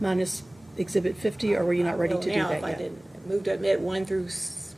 minus Exhibit 50, or were you not ready Well, to do now, that if I yet? didn't move to admit one through, s-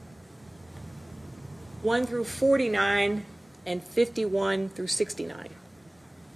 one through 49 and 51 through 69.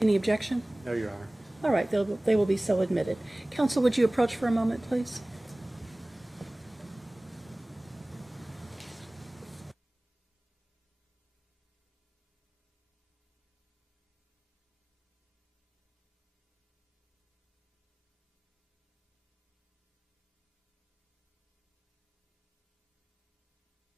Any objection? No, Your Honor. All right, they'll, they will be so admitted. Counsel, would you approach for a moment, please?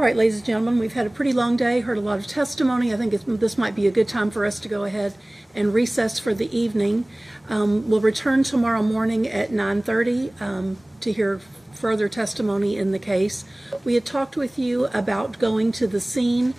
All right, ladies and gentlemen, we've had a pretty long day, heard a lot of testimony. I think this might be a good time for us to go ahead and recess for the evening. Um, We'll return tomorrow morning at 9:30 um, to hear further testimony in the case. We had talked with you about going to the scene.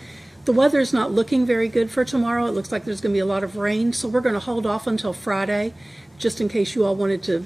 The weather's not looking very good for tomorrow. It looks like there's going to be a lot of rain, so we're going to hold off until Friday, just in case you all wanted to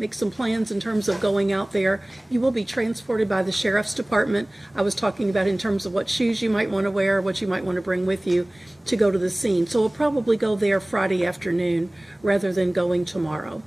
make some plans in terms of going out there. You will be transported by the sheriff's department. I was talking about in terms of what shoes you might want to wear, what you might want to bring with you to go to the scene. So we'll probably go there Friday afternoon rather than going tomorrow.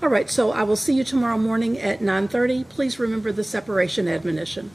All right, so I will see you tomorrow morning at 9:30. Please remember the separation admonition.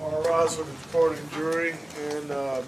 All rise for the court and jury and, uh,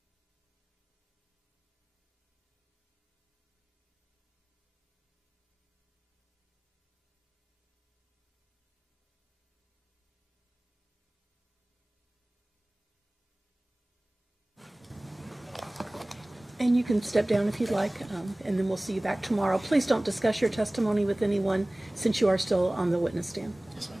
And you can step down if you'd like, um, and then we'll see you back tomorrow. Please don't discuss your testimony with anyone since you are still on the witness stand. Yes, ma'am.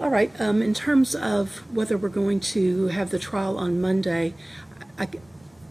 All right, um, in terms of whether we're going to have the trial on Monday, I,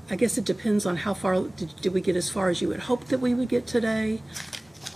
I guess it depends on how far, did, did we get as far as you would hope that we would get today?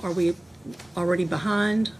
Are we already behind?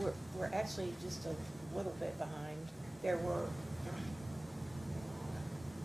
We're, we're actually just a little bit behind. There were,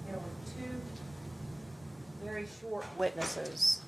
there were two very short witnesses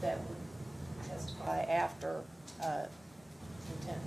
that would testify after, uh, Lieutenant,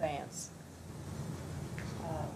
Vance. Uh,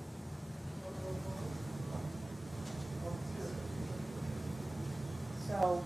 So,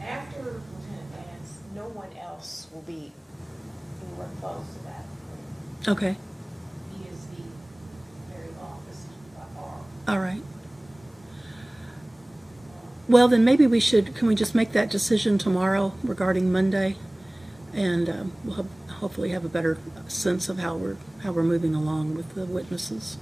after Lieutenant Vance, no one else will be anywhere close to that. Okay, He is the very longest by far. all right. Well, then maybe we should, can we just make that decision tomorrow regarding Monday? And um, we'll have- hopefully have a better sense of how we're, how we're moving along with the witnesses.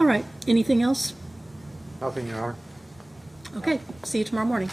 All right, anything else? Nothing, Your Honor. Okay, see you tomorrow morning.